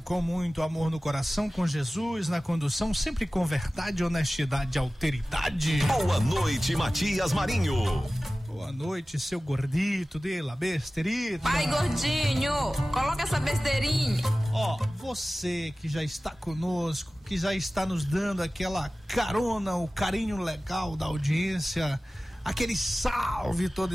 Com muito amor no coração, com Jesus na condução, sempre com verdade, honestidade e alteridade. Boa noite, Matias Marinho. Boa noite, seu gordito de la besterita. Pai gordinho, coloca essa besteirinha. Ó, você que já está conosco, que já está nos dando aquela carona, o carinho legal da audiência, aquele salve todo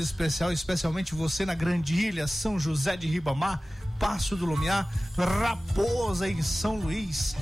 especial, especialmente você na Grande Ilha, São José de Ribamar, Passo do Lumiar, Raposa em São Luís.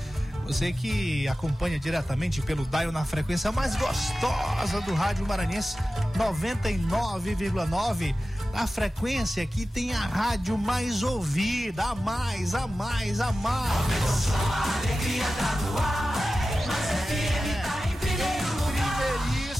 Você que acompanha diretamente pelo Daio na frequência mais gostosa do Rádio Maranhense, 99,9. Na frequência aqui tem a rádio mais ouvida, a mais, a mais, a mais.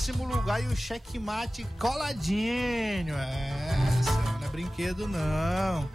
Primeiríssimo lugar e o checkmate coladinho. É, não é brinquedo não.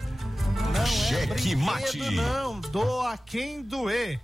Não é Cheque mate. brinquedo não, doa quem doer.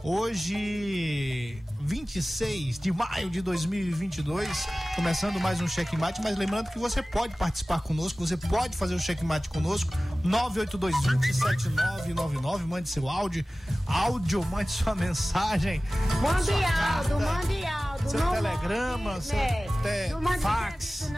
Hoje, 26 de maio de 2022, começando mais um checkmate, mas lembrando que você pode participar conosco, você pode fazer o checkmate conosco, 982-27999, mande seu áudio, áudio, mande sua mensagem, Mande sua Aldo, carta, mande Aldo. seu não telegrama, mande, seu né? te- fax,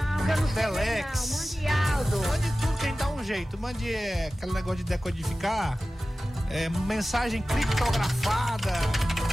telex. Aldo. Mande tudo quem dá um jeito. Mande é, aquele negócio de decodificar. é, mensagem criptografada.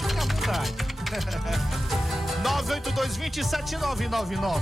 Fique à vontade. 982-27999.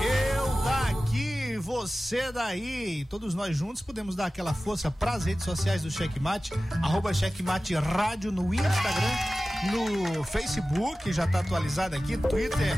Eu daqui, você daí. Todos nós juntos podemos dar aquela força para as redes sociais do Checkmate. Arroba Checkmate Rádio no Instagram. No Facebook, já tá atualizado aqui, Twitter,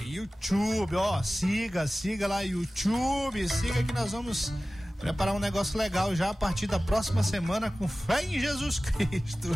YouTube, ó, siga, siga lá, YouTube, siga que nós vamos preparar um negócio legal já a partir da próxima semana com fé em Jesus Cristo.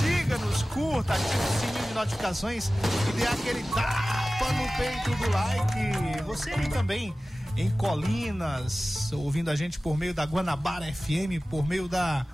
Siga-nos, curta, ative o sininho de notificações e dê aquele tapa no peito do like. Você aí também em Colinas, ouvindo a gente por meio da Guanabara FM, por meio da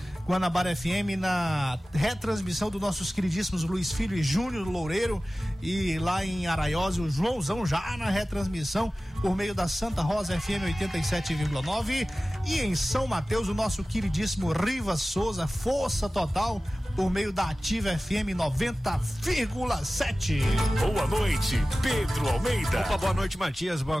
Guanabara FM na retransmissão dos nossos queridíssimos Luiz Filho e Júnior Loureiro. E lá em Araiose o Joãozão já na retransmissão por meio da Santa Rosa FM 87,9 e em São Mateus o nosso queridíssimo Riva Souza Força Total por meio da Ativa FM 90,7. Boa noite, Pedro Almeida. Opa, boa noite, Matias. Boa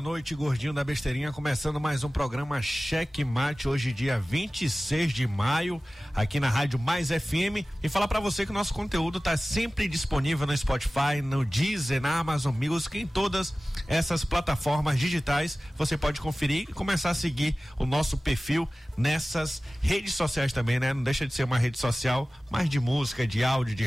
noite, gordinho da besteirinha. Começando mais um programa Cheque Mate, hoje, dia 26 de maio, aqui na Rádio Mais FM. E falar pra você que o nosso conteúdo tá sempre disponível no Spotify, no Deezer, na Amazon Music, em todas essas plataformas digitais. Você pode conferir e começar a seguir o nosso perfil nessas redes sociais também, né? Não deixa de ser uma rede social, mas de música, de áudio, de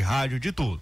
rádio, de tudo.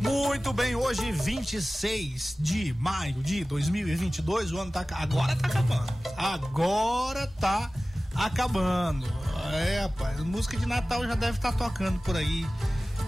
Muito bem, hoje 26 de maio de 2022, o ano tá agora tá acabando. Agora tá acabando. É, rapaz, música de Natal já deve estar tocando por aí.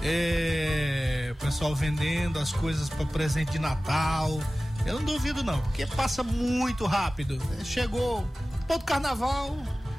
É, o pessoal vendendo as coisas para presente de Natal. Eu não duvido não, porque passa muito rápido. Chegou todo carnaval,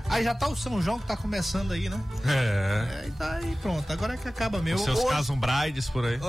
aí já tá o São João que tá começando aí, né? É. É, e tá aí pronto, agora é que acaba mesmo. Os seus Hoje- casos brides por aí.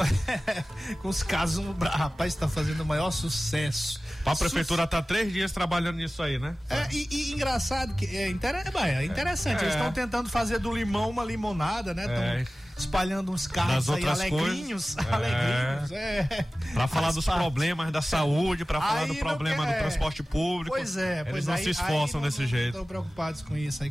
com os casos, rapaz, tá fazendo o maior sucesso. A prefeitura tá três dias trabalhando nisso aí, né? É, e, e engraçado que é, inter... é, é interessante. É. Eles estão tentando fazer do limão uma limonada, né? Estão É. espalhando uns carros aí alegrinhos, coisas. É. alegrinhos. É. Pra falar Faz dos parte. problemas da saúde, pra falar Aí do não problema quer- do transporte público. Pois é, Eles pois não aí, se esforçam aí desse não, jeito. Estão preocupados com isso aí,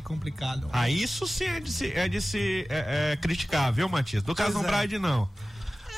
complicado. Ah, isso sim é de se, é de se é, é, criticar, viu, Matias? Do caso Pois do é. Bride, não.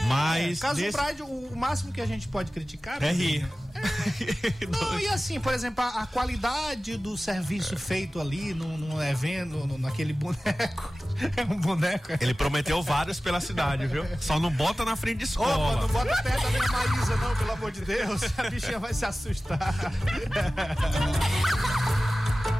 Mas. É, caso nesse- Pride, o, máximo que a gente pode criticar É rir. Não, e assim, por exemplo, a, a qualidade do serviço feito ali no, no evento, no- naquele boneco. É um boneco. é. Ele prometeu vários pela cidade, viu? Só não bota na frente de Opa, escola. não bota perto da minha Maísa, não, pelo amor de Deus. A bichinha vai se assustar.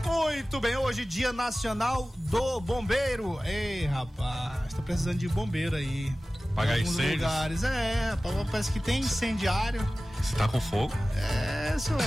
Muito bem, hoje dia nacional do bombeiro. Ei, rapaz, tô precisando de bombeiro aí. Pagar Em alguns incêndios? lugares. É, parece que tem incendiário. Você tá com fogo? É, só, né?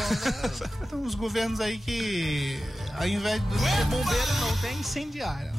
Tem uns governos aí que, ao invés de ter bombeiro, não tem incendiário.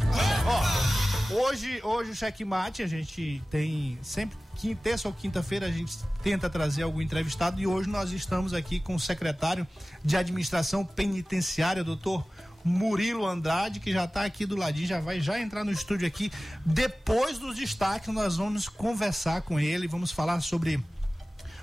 Ó, hoje, hoje o checkmate, a gente tem sempre, quinta, terça ou quinta-feira, a gente tenta trazer algum entrevistado e hoje nós estamos aqui com o secretário de administração penitenciária, doutor Murilo Andrade, que já está aqui do ladinho, já vai já entrar no estúdio aqui. Depois dos destaques, nós vamos conversar com ele, vamos falar sobre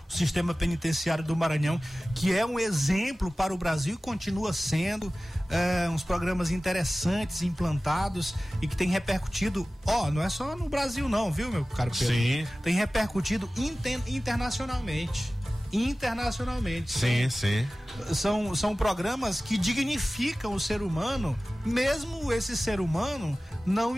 o sistema penitenciário do Maranhão, que é um exemplo para o Brasil e continua sendo. é, uns programas interessantes implantados e que tem repercutido, ó, não é só no Brasil não, viu, meu caro Pedro? Sim. Tem repercutido inten- internacionalmente. Internacionalmente. Sim, sim. São, são programas que dignificam o ser humano, mesmo esse ser humano não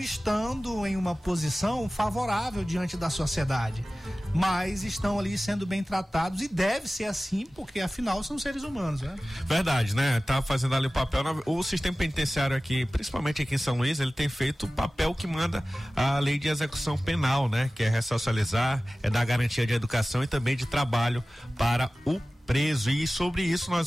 estando em uma posição favorável diante da sociedade. Mas estão ali sendo bem tratados e deve ser assim, porque afinal são seres humanos, né? Verdade, né? Tá fazendo ali o papel. O sistema penitenciário aqui, principalmente aqui em São Luís, ele tem feito o papel que manda a lei de execução penal, né? Que é ressocializar, é dar garantia de educação e também de trabalho para o preso. E sobre isso nós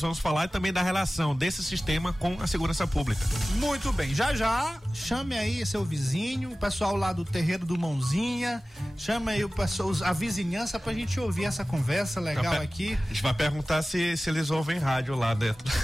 vamos falar e também da relação desse sistema com a segurança pública. Muito bem, já já, chame aí seu vizinho, o pessoal lá do terreiro do Mãozinha, chame aí o pessoal, a vizinhança pra gente ouvir essa conversa legal aqui. A gente vai perguntar se, se eles ouvem rádio lá dentro.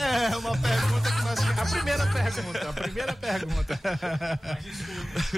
É, uma pergunta que nós. A primeira pergunta, a primeira pergunta.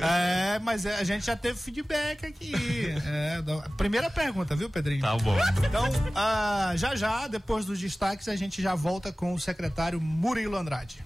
É, mas é, a gente já teve feedback aqui. É, primeira pergunta, viu, Pedrinho? tá bom. Então, ah, já já, depois dos destaques, a gente já volta com o secretário Murilo Andrade.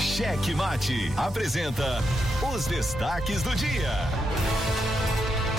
Cheque Mate apresenta os destaques do dia.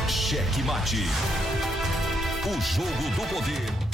Cheque Mate. O jogo do poder.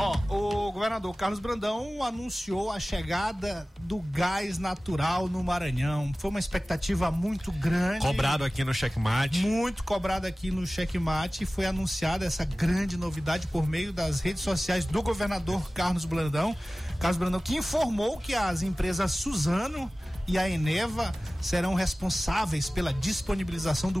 Ó, o governador Carlos Brandão anunciou a chegada do gás natural no Maranhão. Foi uma expectativa muito grande. Cobrado aqui no checkmate. muito cobrada aqui no Checkmate e foi anunciada essa grande novidade por meio das redes sociais do governador Carlos Brandão. Carlos Brandão que informou que as empresas Suzano e a Eneva serão responsáveis pela disponibilização do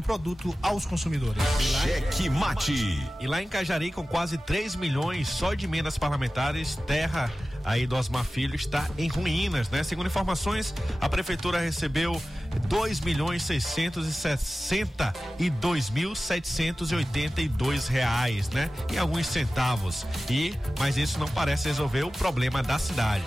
produto aos consumidores. Cheque Mate. E lá em Cajari, com quase 3 milhões só de emendas parlamentares, terra aí do Osmar Filho está em ruínas, né? Segundo informações, a prefeitura recebeu 2 milhões 662 mil 782 reais, né? E alguns centavos. E, mas isso não parece resolver o problema da cidade.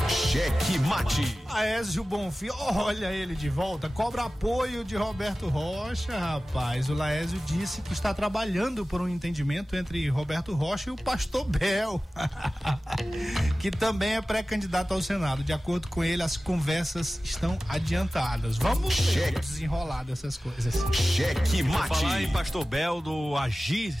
Cheque Mate. Aézio Bonfim, olha ele de volta, cobra apoio de Roberto Rocha, rapaz. O Laésio disse que está trabalhando por um entendimento entre Roberto Rocha e o Pastor Bel, que também é pré-candidato ao Senado. De acordo com ele, as conversas estão adiantadas. Vamos Cheque. o desenrolar dessas coisas. Cheque Falar em Mate. Pastor Bel do Agir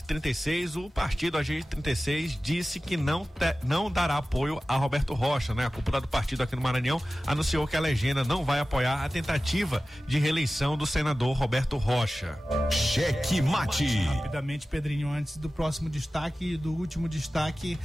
36, o partido Agir 36 disse que não, te- não dará apoio a Roberto Rocha, né? A cúpula do partido aqui no Maranhão anunciou que a legenda não vai apoiar a tentativa de reeleição do senador Roberto Rocha. Cheque Mate. Rapidamente, Pedrinho, antes do próximo destaque, do último destaque.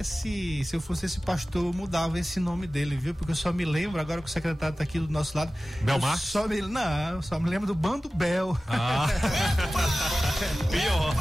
Esse, se eu fosse esse pastor, eu mudava esse nome dele, viu? Porque eu só me lembro, agora que o secretário tá aqui do nosso lado. Bel eu Marques? Só me, não, eu só me lembro do Bando Bel. Ah, pior.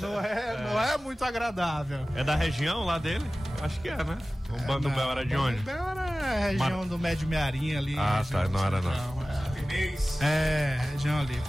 Não, é, não é muito agradável. É da região lá dele? Acho que é, né? O Bando Não, Bel era de Bando onde? Bel era a região Mar- do Médio Mearim ali. Ah, tá, não era não. central, É, É, região ali.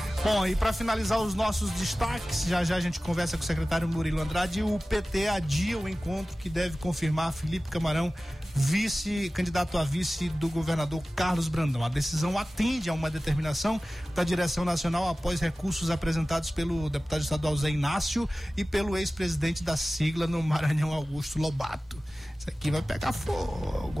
Bom, e para finalizar os nossos destaques, já já a gente conversa com o secretário Murilo Andrade. O PT adia o encontro que deve confirmar Felipe Camarão, vice, candidato a vice do governador Carlos Brandão. A decisão atende a uma determinação da direção nacional após recursos apresentados pelo deputado estadual Zé Inácio e pelo ex-presidente da sigla no Maranhão, Augusto Lobato. Isso aqui vai pegar fogo,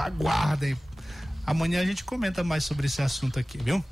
aguardem. Amanhã a gente comenta mais sobre esse assunto aqui, viu?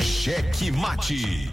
Cheque Mate.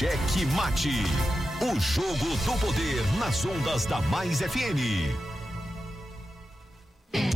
Cheque Mate. O jogo do poder nas ondas da Mais FM.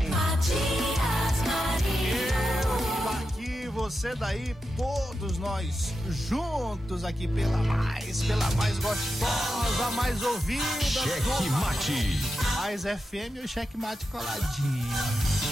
Matias Marinho. Aqui, você daí, todos nós juntos aqui pela mais, pela mais gostosa, mais ouvida. Cheque Mate. Mais FM e o Cheque Mate coladinho.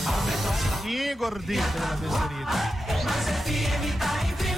Coladinho, gordinho, pela besterita. Mais FM tá em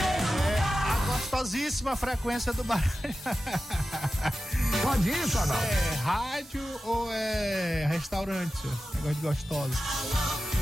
gostosíssima frequência do baralho. Pode isso, Adão? É rádio ou é restaurante? Negócio de gostosa.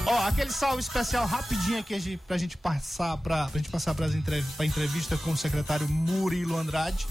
Ó, aquele salve especial rapidinho aqui pra gente passar pra, pra gente passar pras entrev pra entrevista com o secretário Murilo Andrade.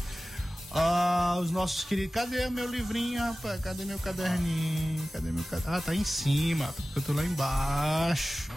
Ah, os nossos queridos. Cadê meu livrinho, rapaz? Cadê meu caderninho? Cadê meu caderninho? Ah, tá em cima. Eu tô lá embaixo.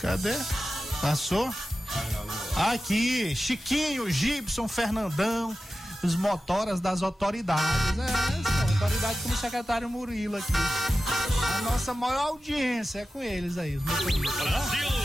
Cadê? Passou? Aqui, Chiquinho, Gibson, Fernandão, os motoras das autoridades. É, autoridade como o secretário Murilo aqui. A nossa maior audiência é com eles aí, os. Brasil!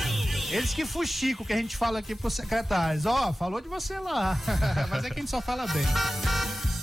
Eles que fuxico que a gente fala aqui pros secretários. Ó, oh, falou de você lá. Mas é que a gente só fala bem.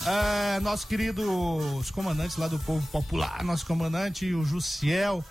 É, nosso querido, os comandantes lá do Povo Popular, nosso comandante, o Jussiel,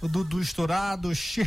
o Dudu Estourado, o Che...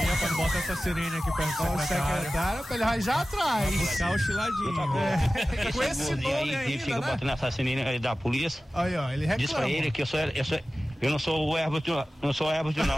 Epa, bota essa sirene aqui perto do secretário. pra ele já atrás. Puxar o chiladinho. É. Com esse nome aí, ainda, fica né? botando essa sirene da polícia. Aí, ó, ele reclama. Diz pra ele que eu sou, eu sou, eu não sou o Herbuto, não sou o Herbuto, não.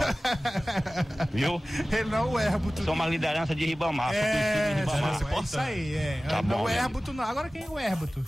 Viu? Ele não é o Herbuto. Eu sou uma liderança de Ribamar, é, de Ribamar. É isso aí, é. Tá não bom, o né? Herbuto não. Agora quem é o Herbuto?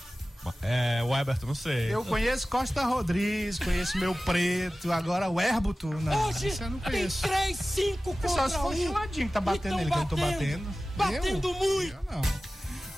É, o Everton, não sei. Eu conheço Costa Rodrigues, conheço meu preto, agora o Herbuto, não. Hoje eu não tem conheço. três, cinco contra Só se for um. chiladinho que tá batendo nele, que eu não tô batendo, batendo. batendo eu? muito. Eu não.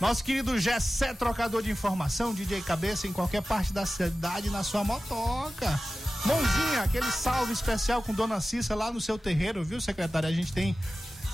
Nosso querido Gessé, trocador de informação, DJ Cabeça em qualquer parte da cidade na sua motoca. Mãozinha, aquele salve especial com Dona Cissa lá no seu terreiro, viu, secretário? A gente tem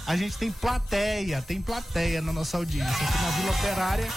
a gente tem plateia, tem plateia na nossa audiência. Aqui na Vila Operária,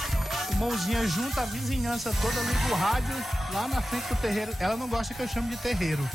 Mãozinha junta a vizinhança toda, liga o rádio lá na frente do terreiro. Ela não gosta que eu chame de terreiro.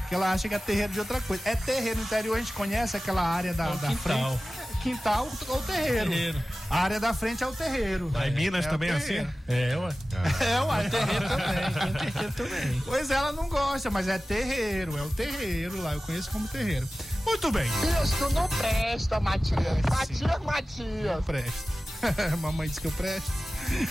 Porque ela acha que é terreiro de outra coisa. É terreiro no interior, a gente conhece aquela área da, É da frente. Quintal ou terreiro. Terreiro. A área da frente é o terreiro. Lá em Minas É também é assim? terreiro. É, ué. É, uai. terreiro também. terreiro também. Pois ela não gosta, mas é terreiro. É o terreiro lá. Eu conheço como terreiro. Muito bem. Isso não presta, Matias. É, Matias, Matias. Presto. Mamãe disse que eu presto.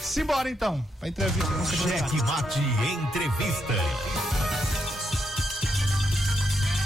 Simbora então, pra entrevista. Cheque Mate Entrevista.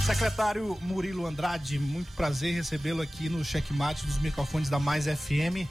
Secretário Murilo Andrade, muito prazer recebê-lo aqui no checkmate dos microfones da Mais FM.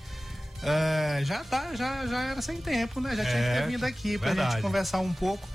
É, já tá, já, já era sem tempo, né? Já tinha que É, ter vindo aqui pra verdade. gente conversar um pouco.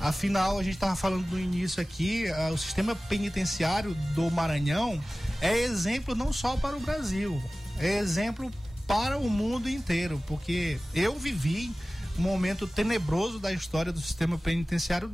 Afinal, a gente tava falando no início aqui, ah, o sistema penitenciário do Maranhão é exemplo não só para o Brasil, é exemplo para o mundo inteiro, porque eu vivi um momento tenebroso da história do sistema penitenciário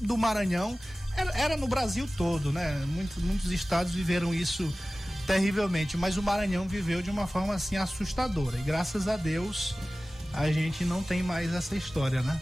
do Maranhão. Era, era no Brasil todo, né? Muitos, estados viveram isso terrivelmente, mas o Maranhão viveu de uma forma assim assustadora. E graças a Deus a gente não tem mais essa história, né?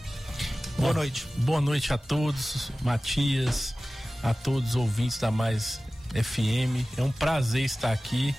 Boa noite. Boa noite a todos, Matias, a todos os ouvintes da Mais FM. É um prazer estar aqui.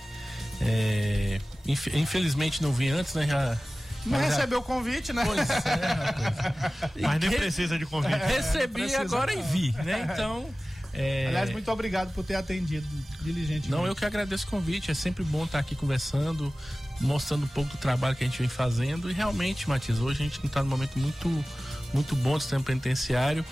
É, inf- infelizmente não vim antes, né? Já, Não mas já- recebeu o convite, né? Pois é, rapaz. Mas nem Re- precisa de convite. Recebi precisa agora não. e vi, né? Então. é, Aliás, muito obrigado por ter atendido diligentemente. Não, eu que agradeço o convite. É sempre bom estar aqui conversando, mostrando um pouco do trabalho que a gente vem fazendo. E realmente, Matias, hoje a gente não está num momento muito, muito bom do sistema penitenciário.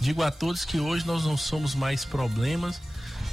Digo a todos que hoje nós não somos mais problemas,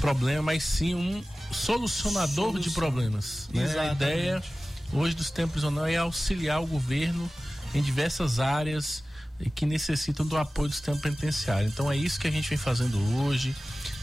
problema, mas sim um solucionador de Solução. problemas. né? A Exatamente. ideia hoje do sistema prisional é auxiliar o governo em diversas áreas que necessitam do apoio do sistema penitenciário. Então é isso que a gente vem fazendo hoje.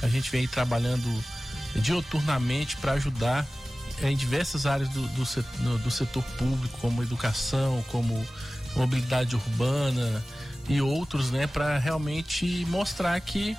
A gente vem trabalhando dioturnamente para ajudar eh, em diversas áreas do, do, se- no- do setor público, como educação, como mobilidade urbana e outros, né, para realmente mostrar que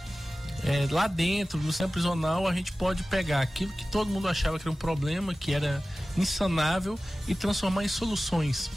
eh, lá dentro, no sistema prisional, a gente pode pegar aquilo que todo mundo achava que era um problema, que era insanável, e transformar em soluções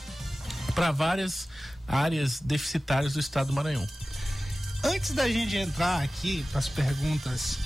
para várias áreas deficitárias do estado do Maranhão. Antes da gente entrar aqui para as perguntas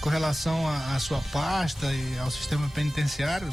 com relação à sua pasta e ao sistema penitenciário,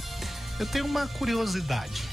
eu tenho uma curiosidade.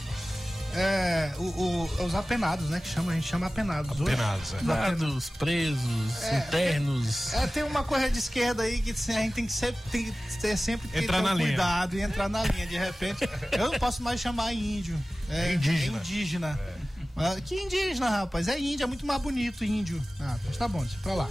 É, o- o- os apenados, né? Que chama, a gente chama apenados. hoje. Apenados, é. Os apenados. Presos, internos. É, tem uma coisa de esquerda aí que assim, a gente tem que ser, tem que ter sempre que Entrar ter na um linha. cuidado e entrar na linha. De repente, eu não posso mais chamar índio. É, É indígena. é indígena. Ah, que indígena, rapaz? É índio, é muito mais bonito índio. Ah, mas tá bom, deixa pra lá.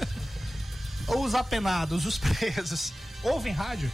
Os apenados, os presos, ouvem rádio?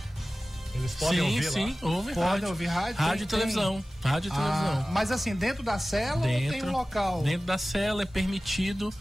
Eles sim, sim, ouve Podem rádio. ouvir rádio? Rádio Tem- e televisão. Rádio e Ah, televisão. mas assim, dentro da cela ou tem um local? Dentro da cela é permitido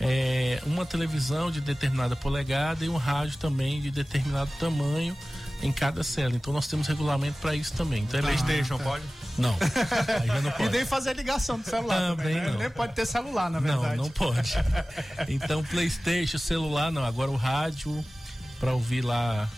é, uma televisão de determinada polegada e um rádio também de determinado tamanho em cada cela. Então nós temos regulamento para isso também. Então é Playstation pode? Não. Aí já não E pode. nem fazer ligação do celular também, Também né? não. Nem pode ter celular, na verdade. Não, não pode. Então, Playstation, celular, não. Agora o rádio, para ouvir lá.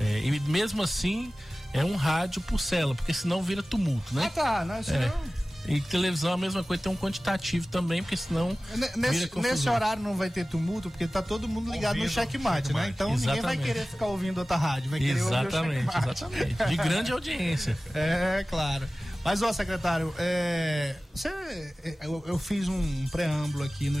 É, e mesmo assim, é um rádio por cela, porque senão vira tumulto, Ah, né? tá. Não, isso É. não- E televisão é a mesma coisa, tem um quantitativo também, porque senão. Nesse, nesse horário não vai ter tumulto, porque tá todo mundo ligado no Ouvindo checkmate, né? checkmate. Então ninguém vai Exatamente. querer ficar ouvindo outra rádio, vai querer Exatamente, ouvir o checkmate. exatamente. De grande audiência. É, claro. Mas, ó, secretário, é, você, é, eu, eu fiz um preâmbulo aqui no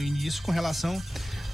início com relação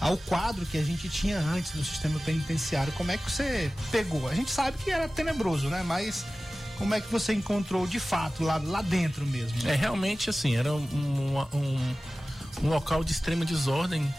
ao quadro que a gente tinha antes do sistema penitenciário. Como é que você pegou? A gente sabe que era tenebroso, né? Mas como é que você encontrou de fato lá, lá dentro mesmo? É realmente assim, era um, um, um local de extrema desordem.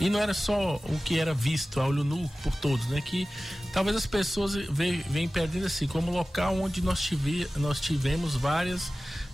E não era só o que era visto a olho nu por todos, né? Que talvez as pessoas venham perdendo assim, como local onde nós, tive, nós tivemos várias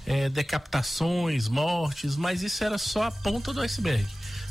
eh, decapitações, mortes, mas isso era só a ponta do iceberg.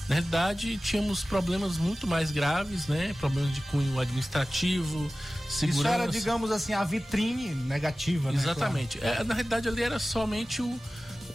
Na realidade, tínhamos problemas muito mais graves, né? Problemas de cunho administrativo, segurança. Isso era, digamos assim, a vitrine negativa, né? Exatamente. É, na realidade, ali era somente o.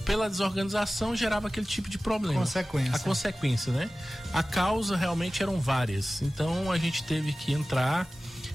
Pela desorganização gerava aquele tipo de problema. Consequência. A consequência, né? A causa realmente eram várias. Então a gente teve que entrar,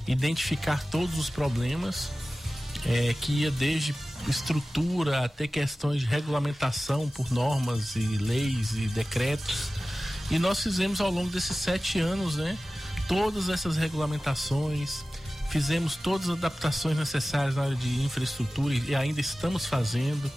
identificar todos os problemas, é, que ia desde estrutura até questões de regulamentação por normas e leis e decretos. E nós fizemos ao longo desses sete anos, né? Todas essas regulamentações, fizemos todas as adaptações necessárias na área de infraestrutura e ainda estamos fazendo.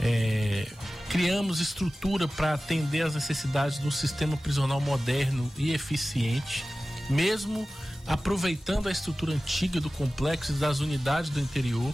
É, criamos estrutura para atender às necessidades de um sistema prisional moderno e eficiente, mesmo aproveitando a estrutura antiga do complexo e das unidades do interior,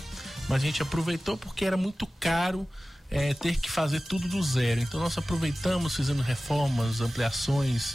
mas a gente aproveitou porque era muito caro é, ter que fazer tudo do zero. Então nós aproveitamos, fizemos reformas, ampliações,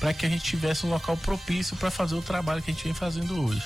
para que a gente tivesse um local propício para fazer o trabalho que a gente vem fazendo hoje.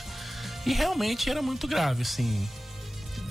E realmente era muito grave, assim,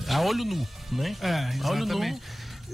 a olho nu, né? É, a olho nu.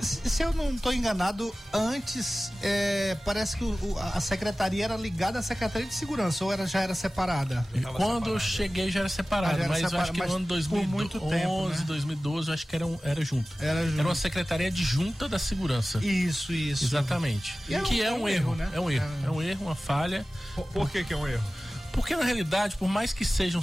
Se eu não estou enganado, antes é, parece que o- a secretaria era ligada à Secretaria de Segurança ou era, já era separada? Quando eu cheguei já era separado, Ah, já era mas eu separado, acho que no ano por 2011, muito tempo, né? 2012, eu acho que era, era junto. Era junto. Era uma secretaria adjunta da segurança. Isso, isso. Exatamente. E é um- que é, é um, um erro, erro, né? É um erro. É. É um erro, uma falha. Por, por que que é um erro? Porque na realidade, por mais que seja uma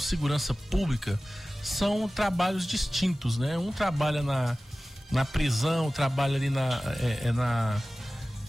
segurança pública, são trabalhos distintos, né? Um trabalha na, na prisão, trabalha ali na, é, é na,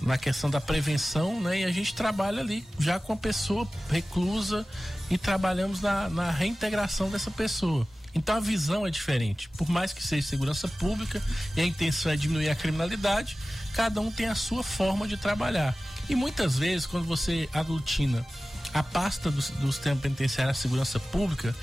na questão da prevenção, né? E a gente trabalha ali já com a pessoa reclusa e trabalhamos na, na reintegração dessa pessoa. Então a visão é diferente. Por mais que seja segurança pública e a intenção é diminuir a criminalidade, cada um tem a sua forma de trabalhar. E muitas vezes, quando você aglutina a pasta do, do sistema penitenciário à segurança pública,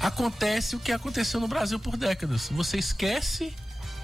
acontece o que aconteceu no Brasil por décadas. Você esquece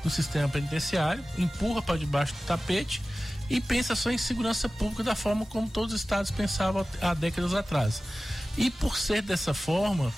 do sistema penitenciário, empurra para debaixo do tapete e pensa só em segurança pública da forma como todos os estados pensavam há décadas atrás. E por ser dessa forma,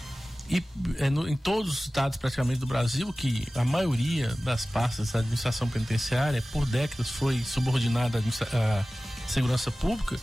e é, no, em todos os estados praticamente do Brasil, que a maioria das pastas da administração penitenciária por décadas foi subordinada à, à segurança pública,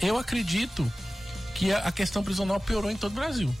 eu acredito que a, a questão prisional piorou em todo o Brasil.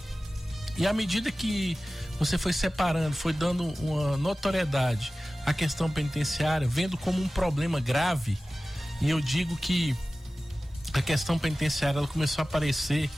E à medida que você foi separando, foi dando uma notoriedade à questão penitenciária, vendo como um problema grave, e eu digo que a questão penitenciária ela começou a aparecer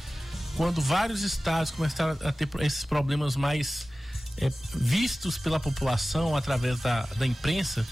quando vários estados começaram a ter esses problemas mais é, vistos pela população através da, da imprensa,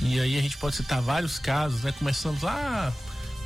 e aí a gente pode citar vários casos, né? Começamos lá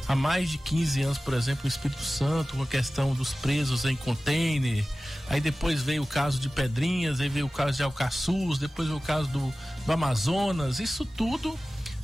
há mais de 15 anos, por exemplo, no Espírito Santo, com a questão dos presos em container. Aí depois veio o caso de Pedrinhas, aí veio o caso de Alcaçuz, depois veio o caso do, do Amazonas. Isso tudo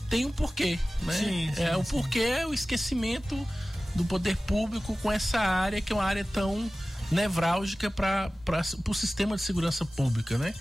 tem um porquê, né? Sim, sim, é, o porquê é o esquecimento do poder público com essa área que é uma área tão nevrálgica para o sistema de segurança pública, né?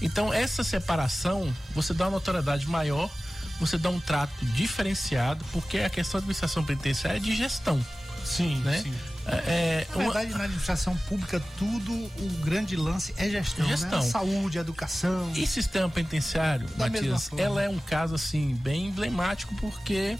Então essa separação você dá uma notoriedade maior, você dá um trato diferenciado, porque a questão da administração penitenciária é de gestão. Sim, né? sim. É, na verdade, uma... na administração pública, tudo, o grande lance é gestão. Né? Gestão. Né? Saúde, educação. E sistema penitenciário, da Matias, ela é um caso assim, bem emblemático, porque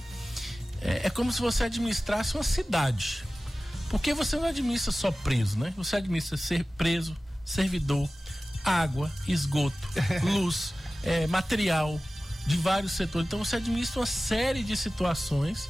é, é como se você administrasse uma cidade. Porque você não administra só preso, né? Você administra ser preso, servidor, água, esgoto, luz, é, material de vários setores. Então você administra uma série de situações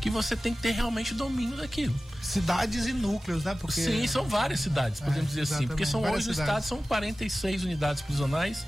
que você tem que ter realmente domínio daquilo. Cidades e núcleos, né? Porque... Sim, são várias cidades, podemos é, dizer assim. Porque são hoje o estado são 46 unidades prisionais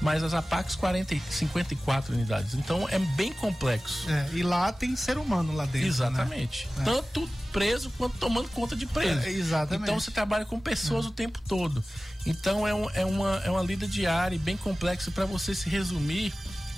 mas as APACs 40, 54 unidades. Então é bem complexo. É, e lá tem ser humano lá dentro. Né? Exatamente. Né? Tanto preso quanto tomando conta de preso. É, exatamente. Então você trabalha com pessoas é. o tempo todo. Então é, um, é, uma, é uma lida diária e bem complexa para você se resumir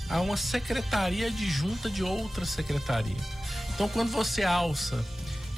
a uma secretaria de junta de outra secretaria. Então quando você alça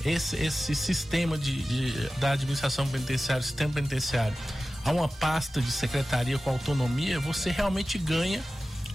esse, esse sistema de, de da administração penitenciária, sistema penitenciário, a uma pasta de secretaria com autonomia, você realmente ganha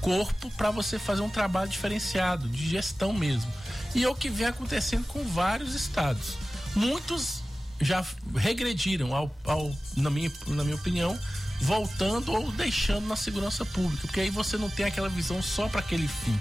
corpo para você fazer um trabalho diferenciado, de gestão mesmo. E é o que vem acontecendo com vários estados. Muitos já regrediram, ao, ao, na, minha, na minha opinião, voltando ou deixando na segurança pública, porque aí você não tem aquela visão só para aquele fim.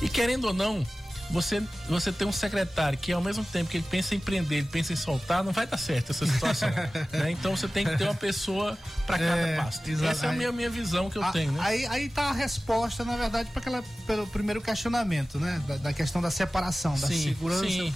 E querendo ou não, você, você tem um secretário que ao mesmo tempo que ele pensa em prender, ele pensa em soltar, não vai dar certo essa situação. né? Então você tem que ter uma pessoa para cada é, pasta. Essa é a minha, minha visão que eu a, tenho. Né? Aí, aí tá a resposta, na verdade, para aquela pelo primeiro questionamento, né? Da, da questão da separação, da sim, segurança. Sim.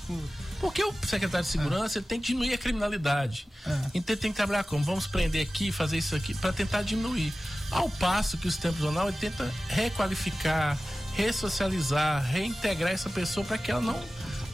Porque o secretário de segurança é. tem que diminuir a criminalidade. É. Então ele tem que trabalhar como? Vamos prender aqui, fazer isso aqui, para tentar diminuir. Ao passo que o sistema prisional tenta requalificar, ressocializar, reintegrar essa pessoa para que ela não,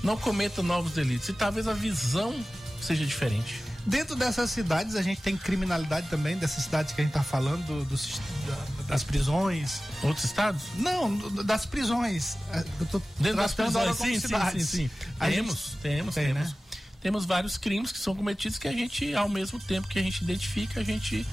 não cometa novos delitos. E talvez a visão seja diferente. Dentro dessas cidades, a gente tem criminalidade também, dessas cidades que a gente está falando, do, do, das prisões. Outros estados? Não, das prisões. É, eu tô Dentro das prisões, sim, sim, sim, Temos, temos, tem, temos. Né? Temos vários crimes que são cometidos que a gente, ao mesmo tempo que a gente identifica, a gente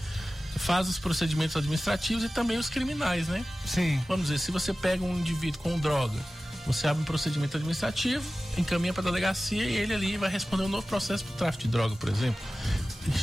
faz os procedimentos administrativos e também os criminais, né? Sim. Vamos dizer, se você pega um indivíduo com droga, você abre um procedimento administrativo, encaminha para a delegacia e ele ali vai responder um novo processo por tráfico de droga, por exemplo.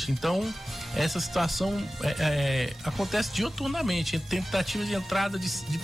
Então, essa situação é, é, acontece dioturnamente, tentativa de entrada de, de,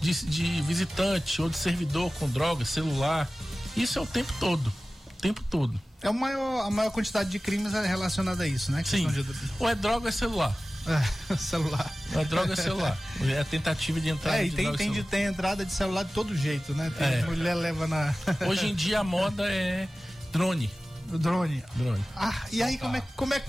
de, de visitante ou de servidor com droga, celular. Isso é o tempo todo. O tempo todo. É o maior, a maior quantidade de crimes relacionada a isso, né? Sim. De... Ou é droga ou é celular. É, celular. A droga é celular. É a tentativa de entrada é, e tem, tem, de, tem entrada de celular de todo jeito, né? Tem é. mulher leva na. Hoje em dia a moda é drone. Drone. Drone. Ah, e aí como é, como é que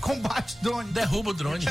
combate drone? Derruba o drone.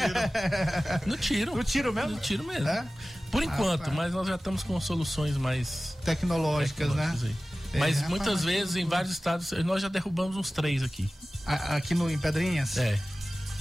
No tiro. No tiro mesmo? No tiro mesmo. É? Por enquanto, Rapaz. mas nós já estamos com soluções mais Tecnológicas, tecnológicas né? aí. É, Mas rapaz, muitas vezes em vários estados nós já derrubamos uns três aqui. Aqui no, em Pedrinhas? É.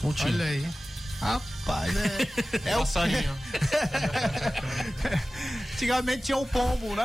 Com tiro. Olha aí. Rapaz, é. é o, Passarinho. antigamente tinha o pombo, né?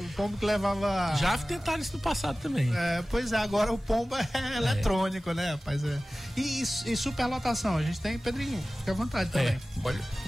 O pombo que levava. Já tentaram isso no passado também. É, pois é, agora o pombo é eletrônico, né, rapaz? É. E, e superlotação, a gente tem, Pedrinho, fica à vontade também.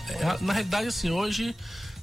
É, Na realidade, assim, hoje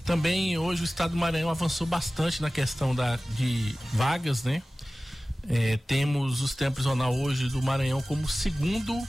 também hoje o estado do Maranhão avançou bastante na questão da, de vagas, né? É, temos o sistema prisional hoje do Maranhão como segundo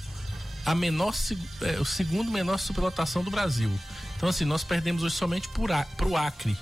a menor é, o segundo menor superlotação do Brasil. Então assim, nós perdemos hoje somente para o Acre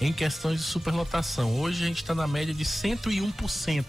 em questões de superlotação. Hoje a gente está na média de 101%.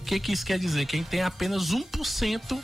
O que, que isso quer dizer? Que a gente tem apenas 1%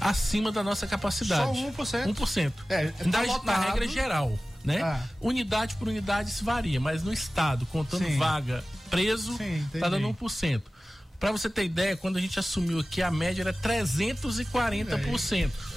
acima da nossa capacidade. Só 1%? 1%. É, tá na, na regra geral, né? Ah. Unidade por unidade isso varia, mas no estado, contando Sim. vaga preso, Sim, tá dando 1%. Pra você ter ideia, quando a gente assumiu aqui, a média era 340%. É.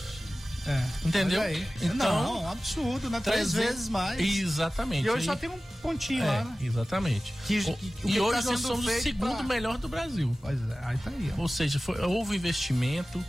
Entendeu? Olha aí. Então, não, um absurdo, né? Três 300 vezes mais. Exatamente. E hoje Aí- só tem um pontinho é, lá, né? Exatamente. Que- que- o e que hoje tá nós somos o segundo pra- melhor do Brasil. Pois é, aí tá aí, ó. Ou seja, foi- houve investimento,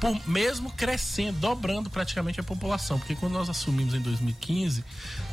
por, mesmo crescendo, dobrando praticamente a população. Porque quando nós assumimos em 2015,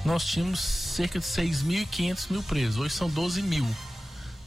nós tínhamos cerca de 6.500 mil presos. Hoje são 12 mil.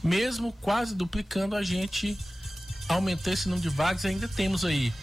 Mesmo quase duplicando, a gente aumentou esse número de vagas e ainda temos aí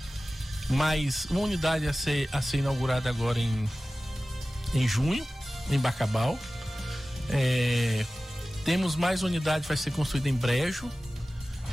mais uma unidade a ser, a ser inaugurada agora em, em junho, em Bacabal. É, temos mais unidade que vai ser construída em Brejo.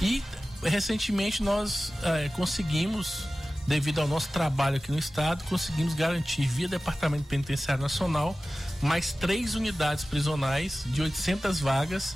E recentemente nós eh, conseguimos, devido ao nosso trabalho aqui no estado, conseguimos garantir via Departamento Penitenciário Nacional mais três unidades prisionais de 800 vagas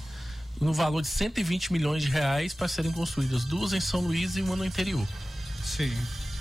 no valor de 120 milhões de reais para serem construídas duas em São Luís e uma no interior. Sim.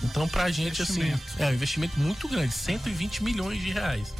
Então, pra gente, assim, é um investimento muito grande, 120 milhões de reais.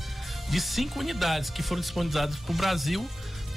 De cinco unidades que foram disponibilizadas para o Brasil,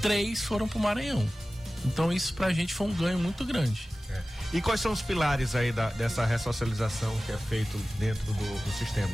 três foram para o Maranhão. Então, isso pra gente foi um ganho muito grande. E quais são os pilares aí da- dessa ressocialização que é feito dentro do, do sistema?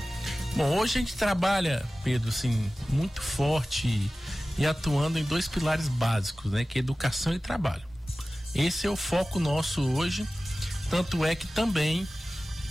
Bom, hoje a gente trabalha, Pedro, assim, muito forte e, e atuando em dois pilares básicos, né? Que é educação e trabalho. Esse é o foco nosso hoje. Tanto é que também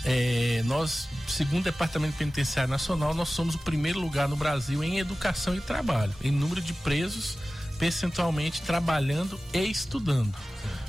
é, nós, segundo o Departamento Penitenciário Nacional, nós somos o primeiro lugar no Brasil em educação e trabalho, em número de presos percentualmente trabalhando e estudando.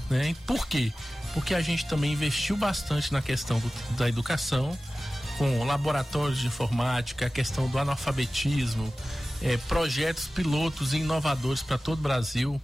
Né? Por quê? Porque a gente também investiu bastante na questão do- da educação, com laboratórios de informática, a questão do analfabetismo, eh, projetos pilotos e inovadores para todo o Brasil.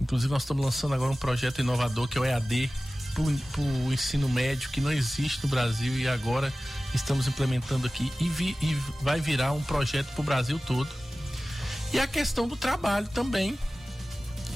Inclusive, nós estamos lançando agora um projeto inovador que é o EAD para o ensino médio, que não existe no Brasil e agora estamos implementando aqui e, vi- e vai virar um projeto para o Brasil todo. E a questão do trabalho também,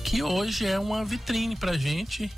que hoje é uma vitrine para gente,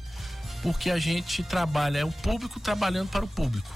porque a gente trabalha, é o público trabalhando para o público,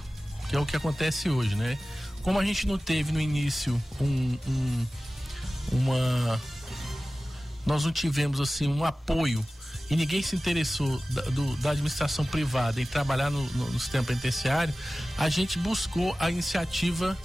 que é o que acontece hoje, né? Como a gente não teve no início um, um- uma. Nós não tivemos assim um apoio e ninguém se interessou da, do- da administração privada em trabalhar no, no- no sistema penitenciário, a gente buscou a iniciativa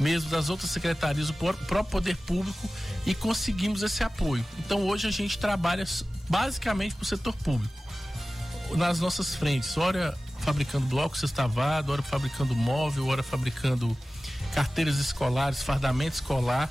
mesmo das outras secretarias, o pró- próprio poder público e conseguimos esse apoio. Então hoje a gente trabalha basicamente para o setor público nas nossas frentes, ora fabricando blocos sextavado, ora fabricando móvel, ora fabricando carteiras escolares, fardamento escolar.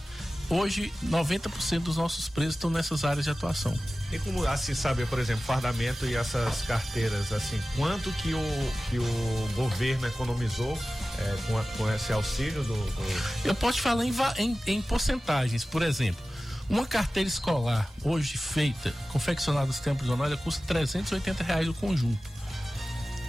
Hoje, 90% dos nossos presos estão nessas áreas de atuação. Tem como assim saber, por exemplo, fardamento e essas carteiras, assim, quanto que o, que o governo economizou é, com, a- com esse auxílio do, do- Eu posso te falar em, em- em porcentagens. Por exemplo, uma carteira escolar, hoje feita, confeccionada no sistema prisional, ela custa 380 reais o conjunto.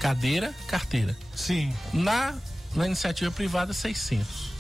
Cadeira, carteira. Sim. Na, na iniciativa privada, 600.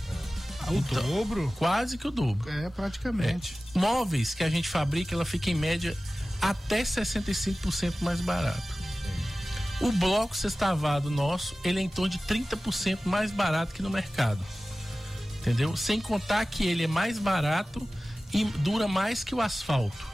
O Então- dobro? Quase que o dobro. É, praticamente. Móveis que a gente fabrica, ela fica em média até 65% mais barato. O bloco sextavado nosso, ele é em torno de 30% mais barato que no mercado. Entendeu? Sem contar que ele é mais barato e dura mais que o asfalto,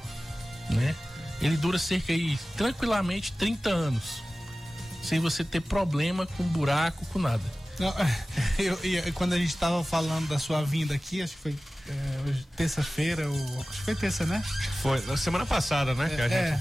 né? Ele dura cerca aí tranquilamente 30 anos. sem você ter problema com buraco, com nada. Não, eu, eu- quando a gente tava falando da sua vinda aqui, acho que foi é, terça-feira, ou acho que foi terça, né? Foi na semana passada, né? que a gente- É.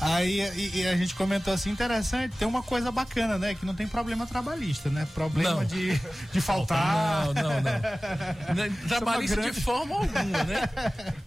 Aí e, e a gente comentou assim, interessante, tem uma coisa bacana, né? Que não tem problema trabalhista, né? Problema Não. de, de faltar. Não, não, não. Não, Trabalhista grande- de forma alguma, né?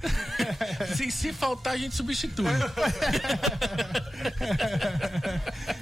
se, se faltar, a gente substitui.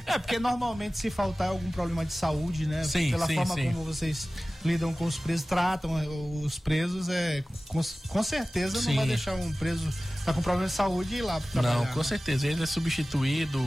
É, porque normalmente se faltar algum problema de saúde, né? Sim, Pela sim, forma sim. como vocês lidam com os presos, tratam eh, os presos, é, com, com certeza não Sim. vai deixar um preso tá com problema de saúde e ir lá pra trabalhar. Não, com certeza. Ele é substituído,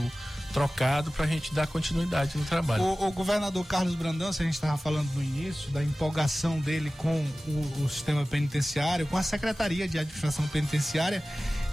trocado pra gente dar continuidade no trabalho. O, o governador Carlos Brandão, se a gente estava falando no início, da empolgação dele com o, o sistema penitenciário, com a Secretaria de Administração Penitenciária,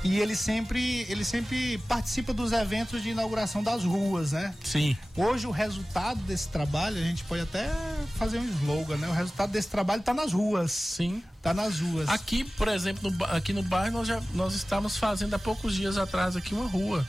e ele sempre, ele sempre participa dos eventos de inauguração das ruas, né? Sim. Hoje o resultado desse trabalho, a gente pode até fazer um slogan, né? O resultado desse trabalho está nas ruas. Sim. Tá nas ruas. Aqui, por exemplo, no, aqui no bairro, nós, já, nós estávamos fazendo há poucos dias atrás aqui uma rua.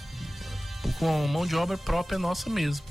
Com mão de obra própria nossa mesmo.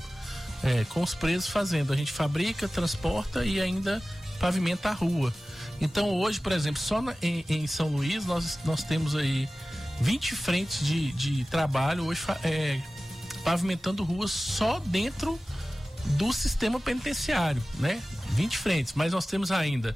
É, com os presos fazendo. A gente fabrica, transporta e ainda pavimenta a rua. Então hoje, por exemplo, só na- em, em São Luís nós, nós temos aí 20 frentes de, de trabalho hoje é, pavimentando ruas só dentro do sistema penitenciário, né? 20 frentes, mas nós temos ainda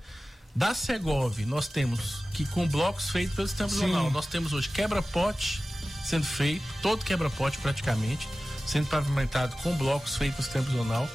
da Segov, nós temos que com blocos feitos pelo sistema prisional, nós temos hoje quebra-pote sendo feito, todo quebra-pote praticamente, sendo pavimentado com blocos feitos pelo sistema prisional.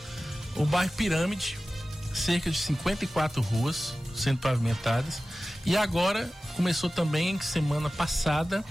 O bairro Pirâmide, cerca de 54 ruas sendo pavimentadas. E agora começou também semana passada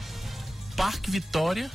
Parque Vitória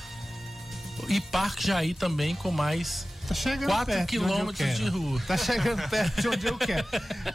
e Parque Jair também com mais Tá chegando 4 perto de onde eu quilômetros quero. de rua. Tá chegando perto de onde eu quero.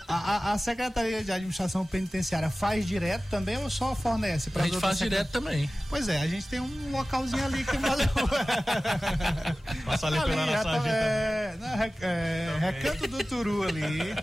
A, a- a Secretaria de Administração Penitenciária faz direto também ou só fornece? A pras gente faz direto também. Pois é, a gente tem um localzinho ali que mais Passa ali pela já nossa tá- agenda. é, não, re- é, Recanto do Turu ali.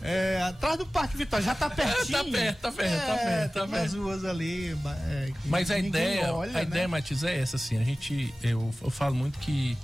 É, atrás do Parque Vitória, já tá pertinho. tá perto, tá perto, tá perto, tá tem umas perto. ruas ali. é, que Mas a ideia, olha, a né? ideia, Matias, é essa, assim. A gente, eu, eu falo muito que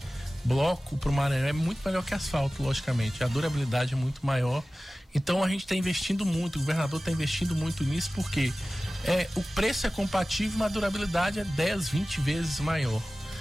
bloco pro Maranhão é muito melhor que asfalto, logicamente. A durabilidade é muito maior. Então a gente está investindo muito, o governador está investindo muito nisso, porque é, o preço é compatível, mas a durabilidade é 10, 20 vezes maior.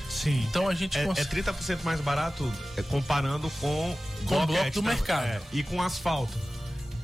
Sim. Então a gente É, cons- é 30% mais barato é, comparando com, Com o bloco bloquete do mercado. É, e com asfalto.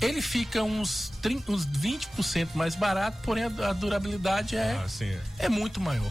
Ele fica uns, 30, uns 20% mais barato, porém a, a durabilidade é, Ah, sim. é muito maior.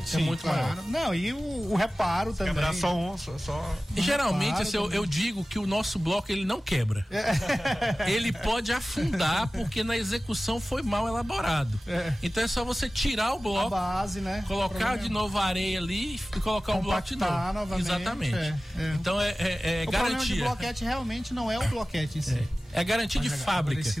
É muito maior. claro. Não, e o, o reparo também. Quebrar só um, só. só... E geralmente assim, eu, eu digo que o nosso bloco ele não quebra. Ele pode afundar porque na execução foi mal elaborado. Então é só você tirar o a bloco, base, né? colocar de novo a areia ali e colocar o bloco de novo. Novamente, Exatamente. é, é. Então é, é- é O problema de garantia. bloquete realmente não é o bloquete em si. É garantia de Agora, fábrica. Esse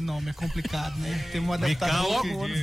nome é complicado, né? Tem uma que que-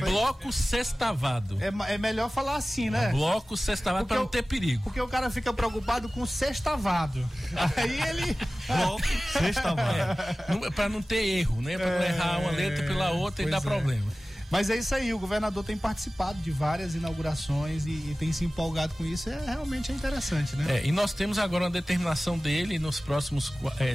foi- Bloco sextavado. é, é melhor falar assim, né? Bloco sextavado Porque para não ter perigo. Porque o cara fica preocupado com sextavado. Aí ele. Bom, sexta vara. Não- Pra não ter erro, né? Pra não errar uma letra pela outra e dar é. problema. Mas é isso aí, o governador tem participado de várias inaugurações e, e tem se empolgado com isso. É realmente é interessante, né? É, e nós temos agora uma determinação dele nos próximos é,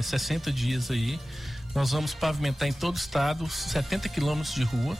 60 dias aí. Nós vamos pavimentar em todo o estado 70 quilômetros de rua.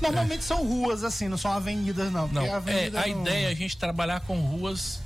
Normalmente são ruas assim, não são avenidas, não. Não, é, avenida a não- ideia é a gente trabalhar com ruas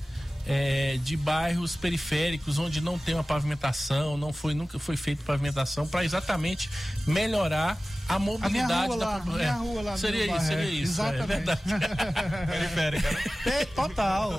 é, de bairros periféricos onde não tem uma pavimentação, não foi nunca foi feita pavimentação para exatamente melhorar a A minha mobilidade rua da lá, minha É, rua lá. no seria isso, seria é. isso, é Exatamente. verdade. Periférica, né? É, total.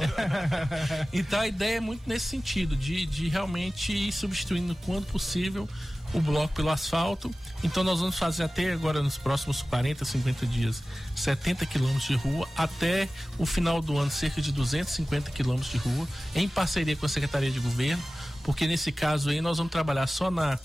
Então a ideia é muito nesse sentido, de, de realmente ir substituindo quando possível o bloco pelo asfalto. Então nós vamos fazer até agora nos próximos 40, 50 dias 70 quilômetros de rua, até o final do ano cerca de 250 quilômetros de rua, em parceria com a Secretaria de Governo, porque nesse caso aí nós vamos trabalhar só na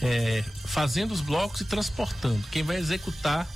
é, fazendo os blocos e transportando. Quem vai executar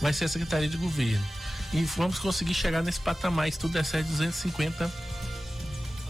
vai ser a Secretaria de Governo. E vamos conseguir chegar nesse patamar, se tudo der certo, 250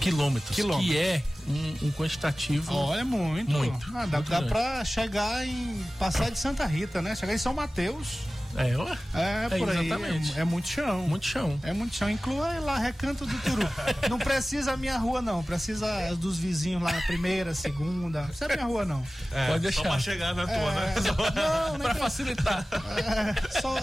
quilômetros, Quilômetros. que é um, um quantitativo. Olha, muito. Muito, Ah, dá muito dá pra chegar em. passar de Santa Rita, né? Chegar em São Mateus. É, ué, É, É, por aí. exatamente. É, é muito chão. muito chão. É muito chão. Inclua lá, Recanto do Turu. não precisa a minha rua, não. Precisa dos vizinhos lá, primeira, segunda. Não precisa a minha rua, não. É, Pode Só deixar. pra chegar na tua, né? Não, nem Pra facilitar. É, só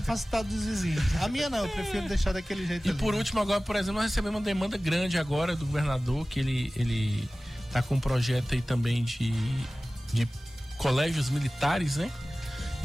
facilitado dos vizinhos. A minha não, eu prefiro deixar daquele jeito. E ali. por último, agora, por exemplo, nós recebemos uma demanda grande agora do governador, que ele, ele tá com um projeto aí também de, de colégios militares, né?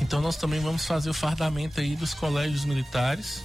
Então nós também vamos fazer o fardamento aí dos colégios militares.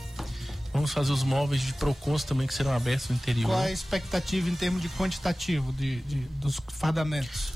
Vamos fazer os móveis de Procons também que serão abertos no interior. Qual é a expectativa em termos de quantitativo de, de- dos fardamentos?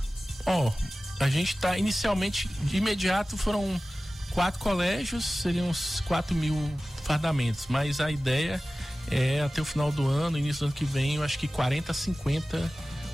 Ó, a gente tá inicialmente, de imediato foram quatro colégios, seriam uns 4 mil fardamentos, mas a ideia é até o final do ano, início do ano que vem, eu acho que 40, 50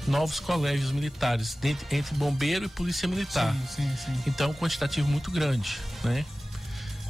novos colégios militares, dentro- entre bombeiro e polícia militar. Sim, sim, sim. Então, um quantitativo muito grande, né?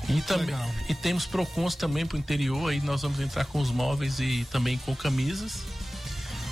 E, também, e temos PROCONs também para o interior, aí nós vamos entrar com os móveis e também com camisas.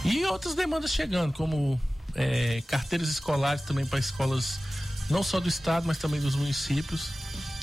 E outras demandas chegando, como é, carteiras escolares também para escolas não só do estado, mas também dos municípios.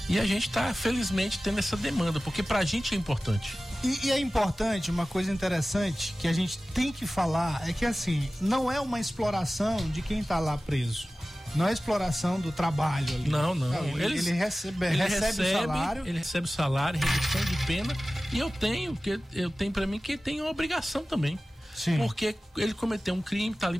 E a gente está, felizmente, tendo essa demanda, porque para a gente é importante. E, e é importante, uma coisa interessante que a gente tem que falar é que assim, não é uma exploração de quem está lá preso. Não é exploração do trabalho ali. Não, não. ele, Eles- ele recebe, Ele recebe, o salário. ele recebe o salário, redução de pena. E eu tenho, que eu tenho para mim que tem uma obrigação também. Sim. Porque ele cometeu um crime, tá ali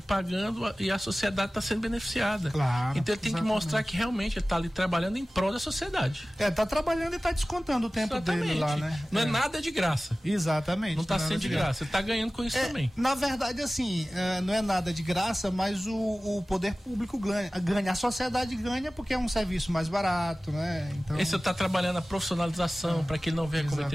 pagando e a sociedade está sendo beneficiada. Claro, Então ele tem que exatamente. mostrar que realmente ele tá ali trabalhando em prol da sociedade. É, tá trabalhando e tá descontando o tempo dele lá, né? Não é. nada de graça. Exatamente. Não tá é sendo de graça. Ele tá ganhando com isso É, também. na verdade, assim, é, não é nada de graça, mas o, o poder público ganha, ganha. A sociedade ganha porque é um serviço mais barato, né? Então, Esse tá trabalhando a profissionalização para que ele não venha cometendo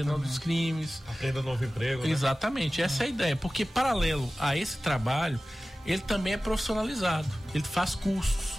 Exatamente. novos crimes. Aprenda novo emprego, né? Exatamente, essa é a ideia. Porque paralelo a esse trabalho, ele também é profissionalizado. Ele faz cursos,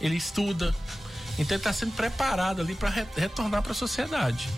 ele estuda. Então ele está sendo preparado ali para retornar para a sociedade.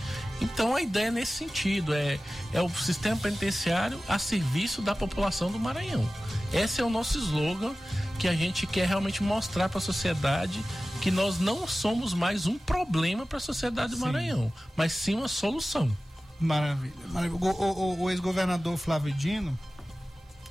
Então a ideia é nesse sentido é, é o sistema penitenciário a serviço da população do Maranhão. Esse é o nosso slogan que a gente quer realmente mostrar para a sociedade que nós não somos mais um problema para a sociedade do Maranhão, mas sim uma solução. Maravilha. maravilha. O- o- o ex-governador Flávio Dino,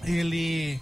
ele,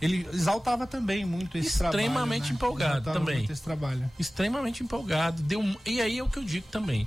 ele exaltava também muito esse trabalho. Extremamente né? empolgado Exaltava também. muito esse trabalho. extremamente empolgado. Deu, e aí é o que eu digo também.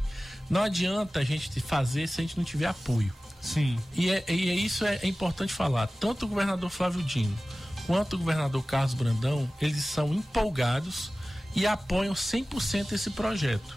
Não adianta a gente fazer se a gente não tiver apoio. Sim. E, é, e é isso é, é importante falar. Tanto o governador Flávio Dino quanto o governador Carlos Brandão, eles são empolgados e apoiam 100% esse projeto.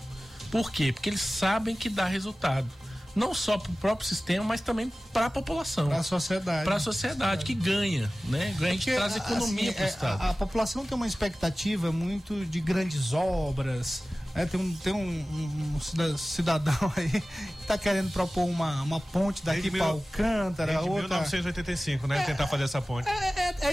Por quê? Porque eles sabem que dá resultado. Não só para o próprio sistema, mas também para a população. Para a sociedade. Para a sociedade que ganha, né? Ganha, a gente Porque, traz economia assim, para o é, Estado. A, a população tem uma expectativa muito de grandes obras. né? Tem, um, tem um, um cida- cidadão aí que está querendo propor uma, uma ponte daqui para Alcântara. Desde outra... 1985, né? Tentar fazer essa ponte. É, é- é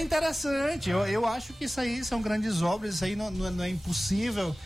interessante. Eu, eu acho que isso aí são grandes obras, isso aí não, não é- não é impossível.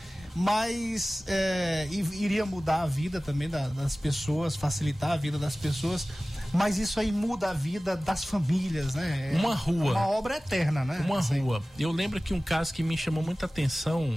Mas é, iria mudar a vida também da- das pessoas, facilitar a vida das pessoas. Mas isso aí muda a vida das famílias, né? É Uma rua. Uma obra eterna, né? Uma Assim. rua. Eu lembro que um caso que me chamou muita atenção,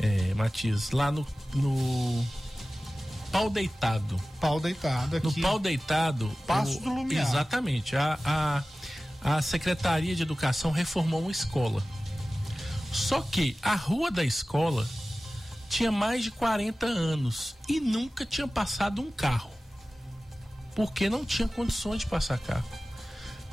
é, Matias, lá no, no Pau Deitado. Pau deitado aqui. No Pau Deitado. Passo o- do Lumiar. Exatamente. A, a, a Secretaria de Educação reformou uma escola. Só que a rua da escola tinha mais de 40 anos e nunca tinha passado um carro. Porque não tinha condições de passar carro.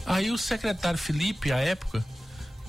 Aí o secretário Felipe, à época,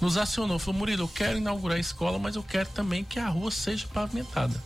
nos acionou, falou: Murilo, eu quero inaugurar a escola, mas eu quero também que a rua seja pavimentada.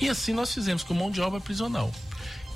E assim nós fizemos com mão de obra prisional.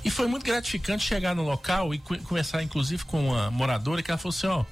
E foi muito gratificante chegar no local e co- conversar, inclusive, com uma moradora que ela falou assim: ó,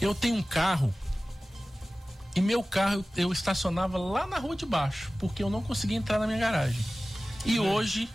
eu tenho um carro e meu carro eu estacionava lá na rua de baixo, porque eu não conseguia entrar na minha garagem. E hoje,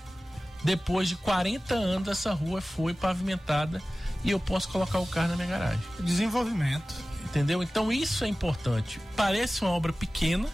depois de 40 anos, essa rua foi pavimentada e eu posso colocar o carro na minha garagem. Desenvolvimento. Entendeu? Então isso é importante. Parece uma obra pequena,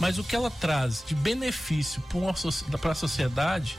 mas o que ela traz de benefício para a sociedade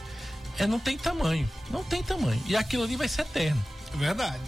é não tem tamanho. Não tem tamanho. E aquilo ali vai ser eterno. É verdade.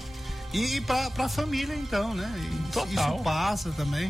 E, e pra, pra família, então, né? E Total. Isso passa também.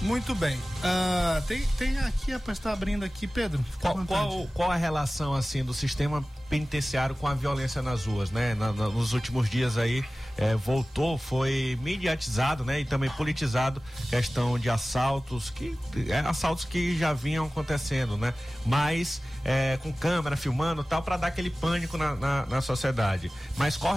Muito bem. Ah, tem, tem aqui, rapaz, tá abrindo aqui, Pedro. Qual, qual, qual a relação assim do sistema penitenciário com a violência nas ruas, né? Na- na- nos últimos dias aí eh, voltou, foi mediatizado, né? E também politizado questão de assaltos que é, assaltos que já vinham acontecendo, né? Mas eh, com câmera filmando tal para dar aquele pânico na, na, na sociedade. Mas qual a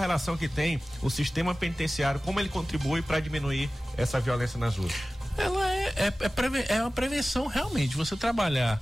relação que tem o sistema penitenciário? Como ele contribui para diminuir essa violência nas ruas? Ela é, é, é, preve- é uma prevenção realmente. Você trabalhar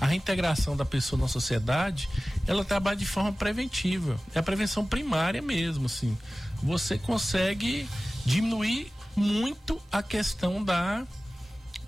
a reintegração da pessoa na sociedade, ela trabalha de forma preventiva. É a prevenção primária mesmo, assim. Você consegue diminuir muito a questão da,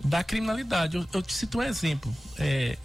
da criminalidade. Eu, eu te cito um exemplo. É,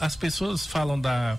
as pessoas falam da.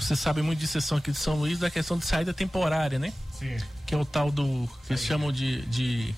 Você sabe muito de sessão aqui de São Luís, da questão de saída temporária, né? Sim. Que é o tal do. que eles chamam de. de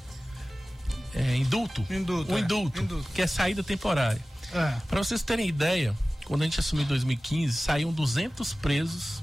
é, indulto. Indulto, O é. indulto, Indulto. que é saída temporária. É. Para vocês terem ideia, quando a gente assumiu em 2015, saíam 200 presos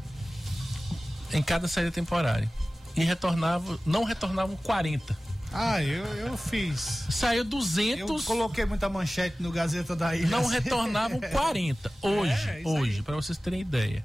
em cada saída temporária. E retornavam, não retornavam 40. Ah, eu, eu fiz. Saiu Eu 200, coloquei muita manchete no Gazeta da Ilha. não retornavam 40. Hoje, É, hoje, para vocês terem ideia,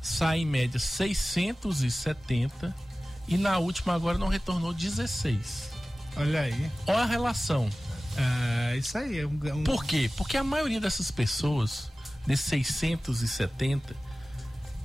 sai em média 670 e na última agora não retornou 16. Olha aí. Olha a relação. É, isso aí. É um, um- Por quê? Porque a maioria dessas pessoas, desses 670,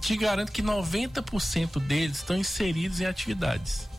te garanto que 90% deles estão inseridos em atividades.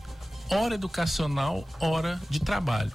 Hora educacional, hora de trabalho.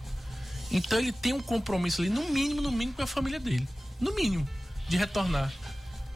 Então ele tem um compromisso ali, no mínimo, no mínimo, com a família dele. No mínimo, de retornar.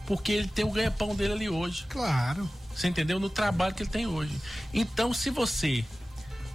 Porque ele tem o ganha-pão dele ali hoje. Claro. Você entendeu? No trabalho que ele tem hoje. Então, se você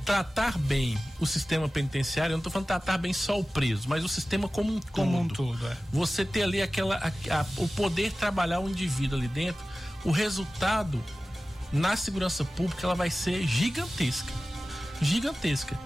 tratar bem o sistema penitenciário, eu não estou falando tratar bem só o preso, mas o sistema como um todo. Como um todo, é. Você ter ali aquela, a- a- o poder trabalhar o indivíduo ali dentro, o resultado na segurança pública ela vai ser gigantesca. Gigantesca.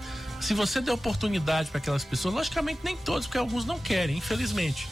Se você der oportunidade para aquelas pessoas, logicamente nem todos, porque alguns não querem, infelizmente.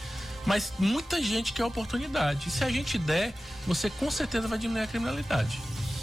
Mas muita gente quer oportunidade. E se a gente der, você com certeza vai diminuir a criminalidade.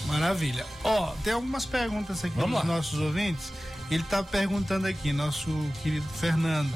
Maravilha. Ó, tem algumas perguntas aqui Vamos dos lá. nossos ouvintes. Ele tá perguntando aqui, nosso querido Fernando.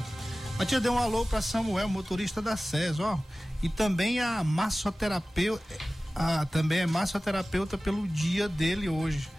Matia, dê um alô para Samuel, motorista da SES, ó. E também a massoterapeuta. Ah, também é massoterapeuta pelo dia dele hoje.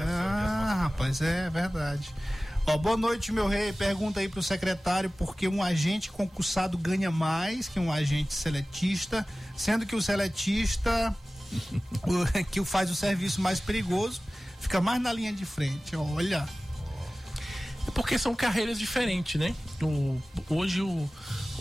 Ah, rapaz, é verdade. Ó, boa noite, meu rei. Pergunta aí pro secretário por que um agente concursado ganha mais que um agente seletista, sendo que o seletista que faz o serviço mais perigoso fica mais na linha de frente. Olha, É porque são carreiras diferentes, né? O, hoje o,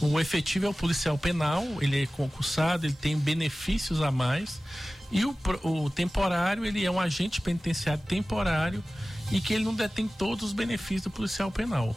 o efetivo é o policial penal, ele é concursado, ele tem benefícios a mais. E o, o temporário, ele é um agente penitenciário temporário e que ele não detém todos os benefícios do policial penal.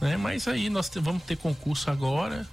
Né? Mas aí nós te- vamos ter concurso agora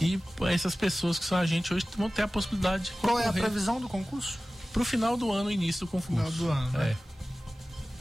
e essas pessoas que são agentes hoje vão ter a possibilidade de qual é a concorrer previsão do concurso? pro final do ano, início do concurso. Final do ano, né?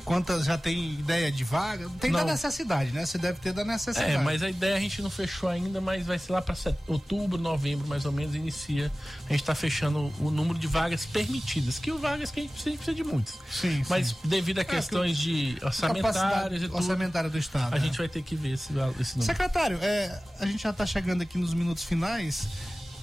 É. Quantas já tem ideia de vaga? Tem da Não. necessidade, né? Você deve ter da necessidade. É, mas a ideia a gente não fechou ainda, mas vai ser lá para outubro, novembro, mais ou menos, inicia. A gente está fechando o número de vagas permitidas, que o vagas que a gente precisa, precisa de muitas. Sim, sim. Mas devido a questões de orçamentárias e tudo, orçamentária do Estado. a né? gente vai ter que ver esse, esse número. Secretário, é, a gente já está chegando aqui nos minutos finais.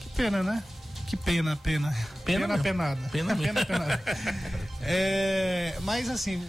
Que pena, né? Que pena, pena. Pena mesmo. penada. Pena pena penada. É, mas assim,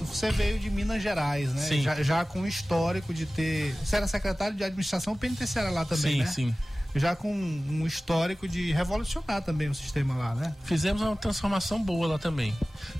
você veio de Minas Gerais, né? Sim. Já, já com histórico de ter. Você era secretário de administração penitenciária lá também, sim, né? sim. Já com um histórico de revolucionar também o sistema lá, né? Fizemos uma transformação boa lá também.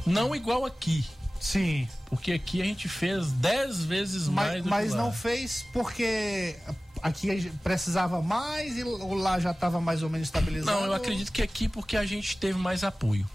Não igual aqui, Sim. porque aqui a gente fez dez vezes mais Mas, do mas que lá. não fez porque aqui precisava mais e lá já estava mais ou menos estabilizado. Não, eu acredito que aqui porque a gente teve mais apoio.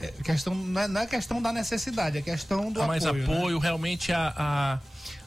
É, questão, não, é, não é questão da necessidade, é questão do Há mais apoio. apoio, né? realmente a, a,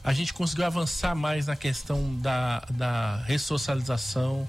a gente conseguiu avançar mais na questão da, da ressocialização.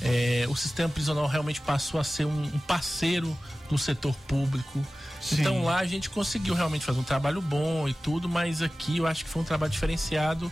É, o sistema prisional realmente passou a ser um, um parceiro do setor público. Sim. Então lá a gente conseguiu realmente fazer um trabalho bom e tudo, mas aqui eu acho que foi um trabalho diferenciado,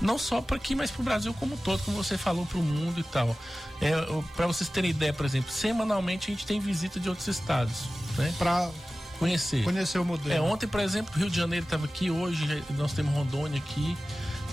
não só para aqui, mas para o Brasil como um todo, como você falou, para o mundo e tal. É, para vocês terem ideia, por exemplo, semanalmente a gente tem visita de outros estados, né? Para Conhecer. conhecer o modelo. É, ontem, por exemplo, Rio de Janeiro estava aqui, hoje nós temos Rondônia aqui.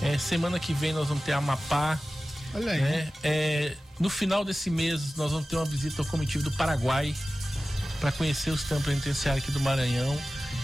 É, semana que vem nós vamos ter Amapá. Olha aí. né? É, no final desse mês, nós vamos ter uma visita ao comitiva do Paraguai para conhecer o sistema penitenciário aqui do Maranhão.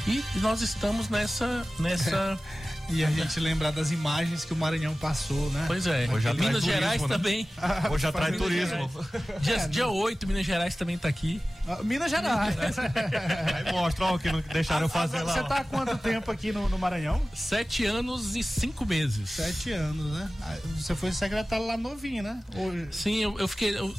E nós estamos nessa. nessa E a gente lembrar das imagens que o Maranhão passou, né? pois é, Hoje atrai Minas turismo, Gerais né? também. Hoje atrai Minas turismo. Dia, dia 8, Minas Gerais também tá aqui. Ah, Minas Gerais. Aí mostra, ó, o que não deixaram eu fazer lá. Você tá há quanto tempo aqui no, no Maranhão? Sete anos e cinco meses. Sete anos, né? Ah, Você foi secretário lá novinho, né? Hoje. Sim, eu, eu fiquei, eu,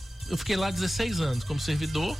eu fiquei lá 16 anos como servidor.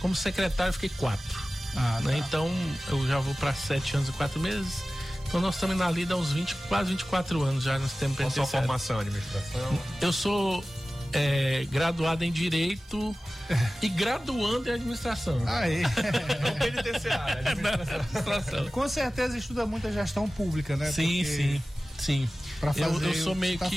Como secretário, eu fiquei quatro. Ah, né? Então, eu já vou para sete anos e quatro meses. Então, nós estamos na lida há uns 20, quase 24 anos já no sistema Qual a sua formação, administração? Eu sou é, graduado em Direito e graduando em Administração. Aí. Não penitenciário, Administração. Com certeza estuda muita gestão pública, né? Sim, Porque sim, sim. Pra Eu- fazer eu sou o que meio tá que-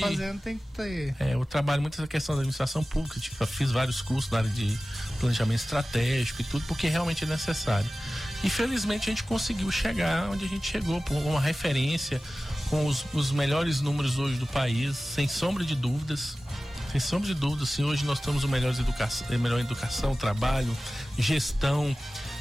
fazendo tem que ter. É, eu trabalho muito essa questão da administração pública, tipo, eu fiz vários cursos na área de planejamento estratégico e tudo, porque realmente é necessário. E felizmente a gente conseguiu chegar onde a gente chegou, por uma referência, com os, os melhores números hoje do país, sem sombra de dúvidas. Sem sombra de dúvidas, sim, hoje nós temos o melhor educação, a melhor educação, trabalho, gestão.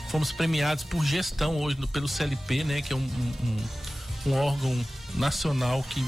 Fomos premiados por gestão hoje pelo CLP, né, que é um, um- um- um órgão nacional que,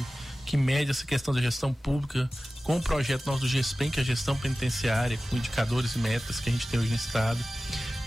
que mede essa questão da gestão pública com o projeto nosso do GESPEN, que é a gestão penitenciária, com indicadores e metas que a gente tem hoje no estado.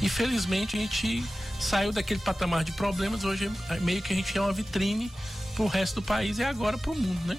E felizmente a gente saiu daquele patamar de problemas, hoje é meio que a gente é uma vitrine pro resto do país e agora pro mundo, né?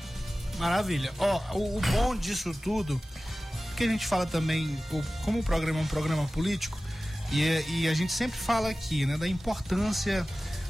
Maravilha. Ó, o, o bom disso tudo, que a gente fala também, como o programa é um programa político, e, é- e a gente sempre fala aqui, né, da importância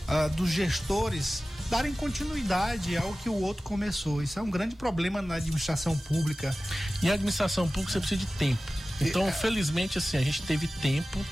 ah, dos gestores darem continuidade ao que o outro começou. Isso é um grande problema na administração pública. E a administração pública você precisa de tempo. Então, felizmente, assim, a gente teve tempo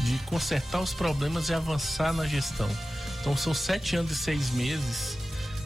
de consertar os problemas e avançar na gestão. Então, são sete anos e seis meses.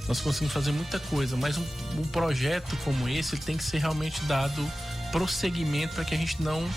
Nós conseguimos fazer muita coisa, mas um, um projeto como esse tem que ser realmente dado prosseguimento para que a gente não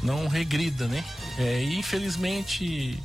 não regrida, né? É, e infelizmente,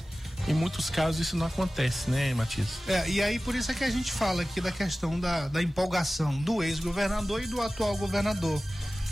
em muitos casos isso não acontece, né, Matias? É, e aí por isso é que a gente fala aqui da questão da, da empolgação do ex-governador e do atual governador.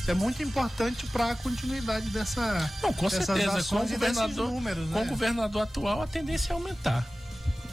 Isso é muito importante para a continuidade dessa. Não, com certeza. Com o governador, números, com né? o governador atual, a tendência é aumentar.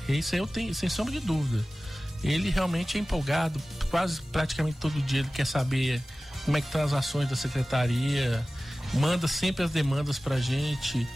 Isso eu tenho, sem sombra de dúvida. Ele realmente é empolgado, quase praticamente todo dia ele quer saber como é que estão as ações da secretaria, manda sempre as demandas pra gente.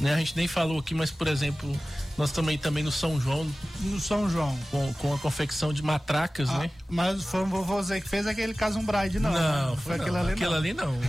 Né? A gente nem falou aqui, mas, por exemplo, nós estamos aí também no São João No São João. com, com a confecção de matracas, Ah, né? mas foi o vovôzê que fez aquele Casum Bride, não. Não, né? foi aquilo não, ali aquilo não. ali não.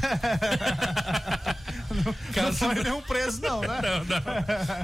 Não foi nenhum preso, não, né? Não, não.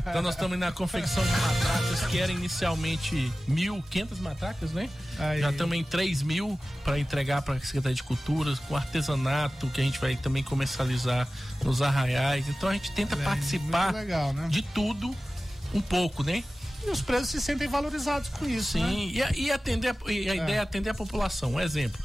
Então nós estamos na confecção de matracas que eram inicialmente mil, quinhentas matracas, né? Aí. Já estamos em 3 mil para entregar para a Secretaria de Cultura, com artesanato, que a gente vai também comercializar nos arraiais. Então a gente tenta participar muito legal, né? de tudo um pouco, né? E os presos se sentem valorizados com isso, né? Sim, e, a- e atender a, e a ideia é atender a população. Um exemplo.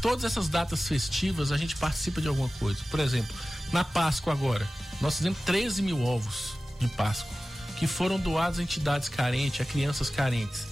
Todas essas datas festivas a gente participa de alguma coisa. Por exemplo, na Páscoa agora, nós fizemos 13 mil ovos de Páscoa que foram doados a entidades carentes, a crianças carentes.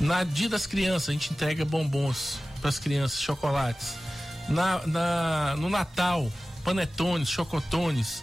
Na Dia das Crianças, a gente entrega bombons para as crianças, chocolates. Na, na- no Natal, panetones, chocotones.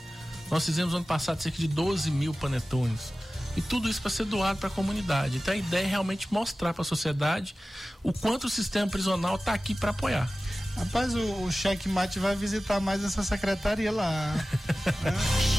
Nós fizemos ano passado cerca de 12 mil panetones. E tudo isso para ser doado para a comunidade. Então a ideia é realmente mostrar para a sociedade o quanto o sistema prisional está aqui para apoiar. Rapaz, o, o Cheque Mate vai visitar mais essa secretaria lá.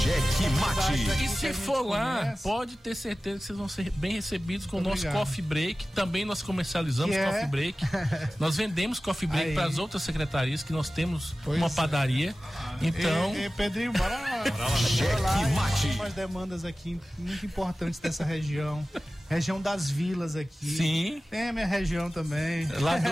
Cheque Mate. E se for lá, conhece. pode ter certeza que vocês vão ser bem recebidos com o nosso obrigado. Coffee Break. Também nós comercializamos Que é? Coffee Break. nós vendemos Coffee Break para as outras secretarias que nós temos Pois uma é. padaria. Então, E, e, Pedrinho, bora lá. Cheque Bora lá, hein? Mate. Tem umas demandas aqui muito importantes dessa região. Região das vilas aqui. sim, Tem a minha região também. lá do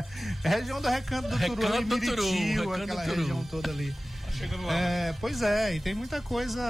região do Recanto do Recanto Turu, ali, do Turu, Miritil, Recanto aquela Turu. região toda ali. Chegando lá. É, pois é, e tem muita coisa.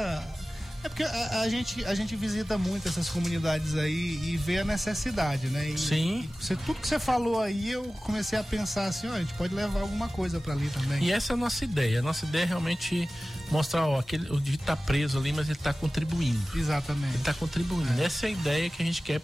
É porque a, a gente, a gente visita muito essas comunidades aí e vê a necessidade, né? E, Sim. e você- tudo que você falou aí, eu comecei a pensar assim, ó, a gente pode levar alguma coisa pra ali também. E essa é a nossa ideia. A nossa ideia é realmente mostrar, ó, aquele, o indivíduo tá preso ali, mas ele tá contribuindo. Exatamente. Ele tá contribuindo. Essa é a ideia que a gente quer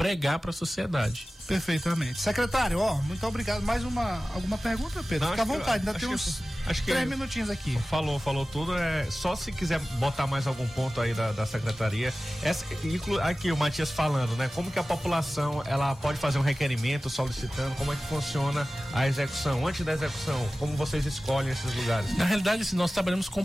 pregar para a sociedade. Perfeitamente. Secretário, ó, muito obrigado. Mais uma alguma pergunta, Pedro? Não, Fica à vontade, ainda acho tem que- uns acho que- três minutinhos aqui. Falou, falou tudo. É só se quiser botar mais algum ponto aí da, da secretaria. Essa, inclu, aqui o Matias falando, né? Como que a população ela pode fazer um requerimento solicitando? Como é que funciona a execução? Antes da execução, como vocês escolhem esses lugares? Na realidade, assim, nós trabalhamos com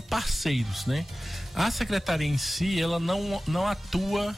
parceiros, né? A secretaria em si, ela não, não atua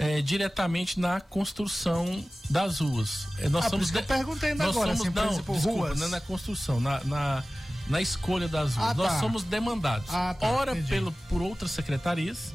é, diretamente na construção das ruas. É, nós Ah, somos eu perguntei ainda nós agora, somos, assim, não, exemplo, desculpa, ruas. não é na construção, na, na, na escolha das ruas. Ah, nós tá. somos demandados. Ah, tá, ora entendi. pelo, por outras secretarias,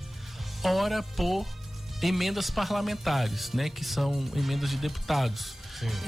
ora por emendas parlamentares, né? Que são emendas de deputados.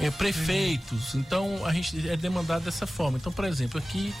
É, prefeitos. Então a gente é demandado dessa forma. Então, por exemplo, aqui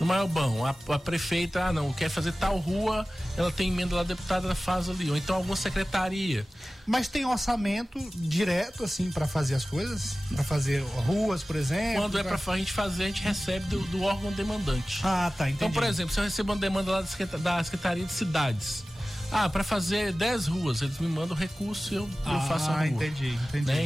no Maiobão, a, a prefeita, ah não, quer fazer tal rua, ela tem emenda lá, a deputada faz ali. Ou então alguma secretaria. Mas tem orçamento direto, assim, pra fazer as coisas? Pra fazer ruas, por exemplo? Quando é pra a gente fazer, a gente recebe do, do órgão demandante. Ah, tá, entendi. Então, por exemplo, se eu recebo uma demanda lá da Secreta- da Secretaria de Cidades. Ah, para fazer 10 ruas, eles me mandam o recurso e eu, eu faço a Ah, rua. entendi, entendi. né?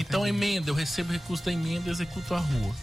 Então, entendi. emenda, eu recebo o recurso da emenda e executo a rua.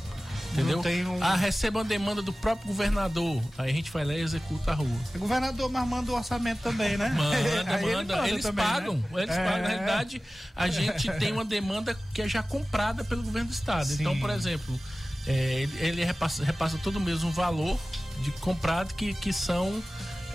Entendeu? Um- Ah, recebo uma demanda do próprio governador. Aí a gente vai lá e executa a rua. O governador, mas manda o orçamento também, né? Manda, Aí ele manda. Eles também, pagam. né? Eles É. pagam. Na realidade, a gente tem uma demanda que é já comprada pelo governo do estado. Sim. Então, por exemplo, é, ele, ele repassa, repassa todo mês um valor de comprado que, que são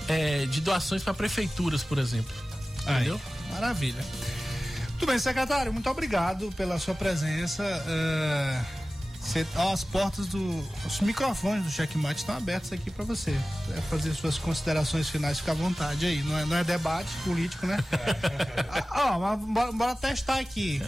é, de doações para prefeituras, por exemplo. Aí, Entendeu? Maravilha. Muito bem, secretário, muito obrigado pela sua presença. É, cê- ó, as portas do. Os microfones do checkmate estão abertos aqui para você. É fazer suas considerações finais, fica à vontade aí. Não é, não é debate político, né? Ah, Ó, mas bora, bora testar aqui.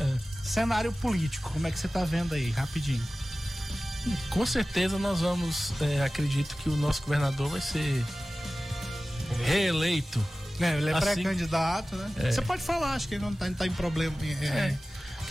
Cenário político, como é que você tá vendo aí? Rapidinho. Com certeza nós vamos, é, acredito que o nosso governador vai ser reeleito. É, ele é Assim- pré-candidato, né? É. Você pode falar, acho que ele não tá, não tá em problema. É, É.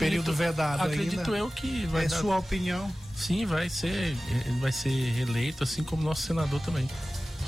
Período vedado Acredito ainda. eu que vai é dar- sua opinião. Sim, vai ser, ele vai ser reeleito, assim como nosso senador também.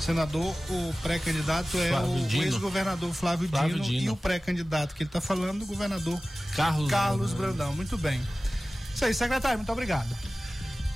Senador, o pré-candidato é Flávio o, ex-governador Flávio, Flávio Dino, Dino. e o pré-candidato que ele está falando, o governador Carlos, Carlos Brandão. Brandão. Muito bem. Isso aí, secretário, muito obrigado. Meu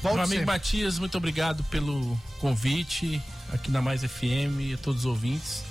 Volte amigo sempre. Matias, muito obrigado pelo convite aqui na Mais FM e a todos os ouvintes.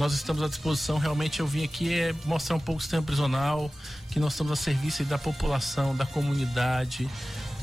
Nós estamos à disposição. Realmente eu vim aqui é mostrar um pouco o sistema prisional, que nós estamos a serviço da população, da comunidade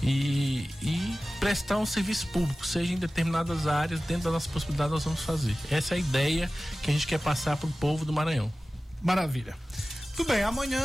e, e prestar um serviço público, seja em determinadas áreas, dentro da nossa possibilidade nós vamos fazer. Essa é a ideia que a gente quer passar para o povo do Maranhão. Maravilha. Tudo bem, amanhã.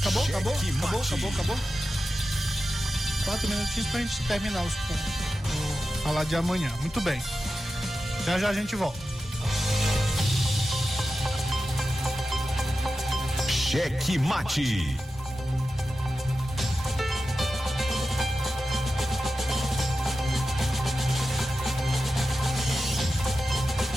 Acabou? Acabou? Cheque Acabou? mate. Acabou? Acabou? Quatro minutinhos pra gente terminar os pontos. Falar de amanhã. Muito bem. Já já a gente volta. Cheque Mate.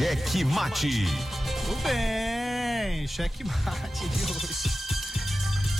Cheque Mate. Tudo bem, checkmate de hoje.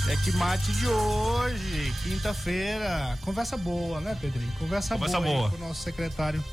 Checkmate de hoje, quinta-feira. Conversa boa, né, Pedrinho? Conversa, Conversa boa, boa. com o nosso secretário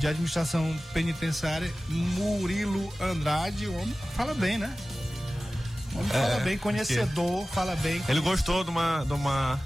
de administração penitenciária, Murilo Andrade. O homem fala bem, né? O homem fala bem, conhecedor, fala bem. Ele gostou de uma. De uma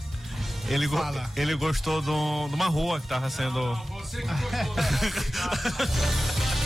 ele, go- ele gostou de, um- de uma rua que tava sendo. Não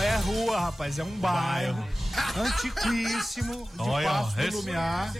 é rua, rapaz, é um bairro antiquíssimo de Olha, Passo do esse- Lumiar.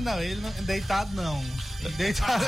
Não, ele não, deitado não. Deitado.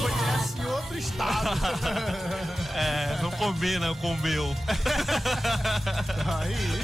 Conhece em outro estado. É, não combina com o meu. Aí.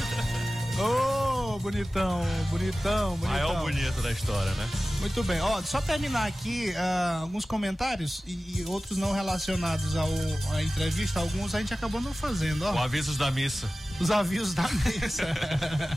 Ô, bonitão, bonitão, bonitão. Maior bonito da história, né? Muito bem. Ó, só terminar aqui ah, alguns comentários e, e outros não relacionados ao, à entrevista. Alguns a gente acabou não fazendo, ó. O avisos da missa. Os avisos da mesa.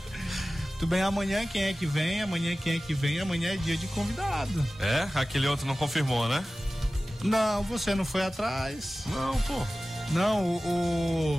Muito bem, amanhã quem é que vem? Amanhã quem é que vem? Amanhã é dia de convidado. É? Aquele outro não confirmou, né? Não, você não foi atrás. Não, pô. Não, o.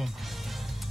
o-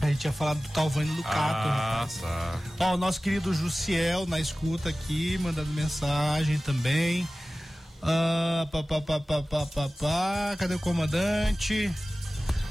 A gente tinha falado do Talvani Lucato. Ah, rapaz. tá. Ó, o nosso querido Jussiel na escuta aqui, mandando mensagem também. Ah, pá, pá, pá, pá, pá, pá, pá. Cadê o comandante?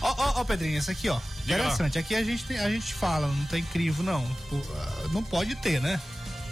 Ó, ó, ó, Pedrinho, esse aqui, ó. Diga lá. Interessante. Aqui a gente, tem, a gente fala, não tem crivo, não. Pô, ah, Não pode ter, né?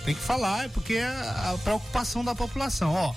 Tem que falar, é porque é a preocupação da população, ó.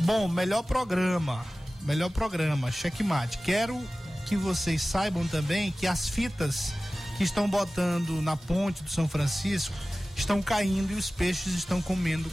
Bom, melhor programa. Melhor programa, checkmate. Quero que vocês saibam também que as fitas que estão botando na ponte do São Francisco estão caindo e os peixes estão comendo.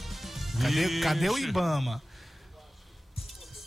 Cadê, cadê o Ibama?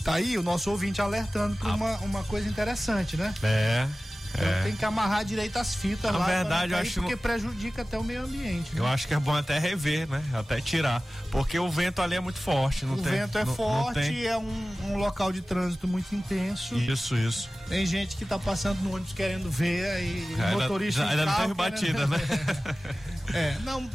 Tá aí o nosso ouvinte alertando para uma, uma coisa interessante, né? É. Então É. tem que amarrar direito as fitas Na lá. pra verdade, não eu acho Porque no- prejudica até o meio ambiente. né? Eu acho que é bom até rever, né? Até tirar. Porque o vento ali é muito forte. Não O tem, vento é não- não forte, tem- é um, um local de trânsito muito intenso. Isso, isso. Tem gente que tá passando no ônibus querendo ver aí o Ainda- motorista. em ainda não batida, né? É, não,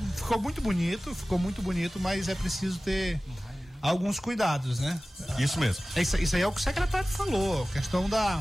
ficou muito bonito, ficou muito bonito, mas é preciso ter alguns cuidados, né? Isso mesmo. Isso, isso aí é o que o secretário falou, questão da,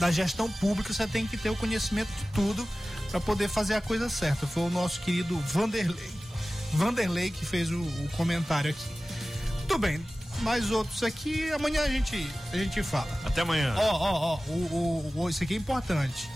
da gestão pública, você tem que ter o conhecimento de tudo para poder fazer a coisa certa. Foi o nosso querido Vanderlei, Vanderlei que fez o, o comentário aqui. Muito bem, mais outros aqui, amanhã a gente, a gente fala. Até amanhã. Ó, ó, ó, o, o, o- isso aqui é importante.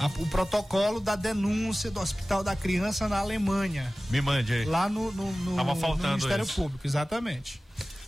A- o protocolo da denúncia do Hospital da Criança na Alemanha, Me mande aí. lá no, no, no- no Ministério isso. Público, exatamente.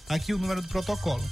Tá aqui o número do protocolo.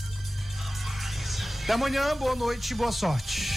Até amanhã, boa noite e boa sorte.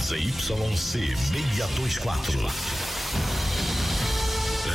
ZYC 624.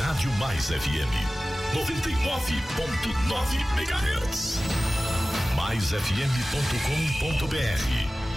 Rádio Mais FM 99.9 MHz. MaisFM.com.br.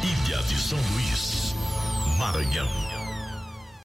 Ilha de São Luís, Maranhão.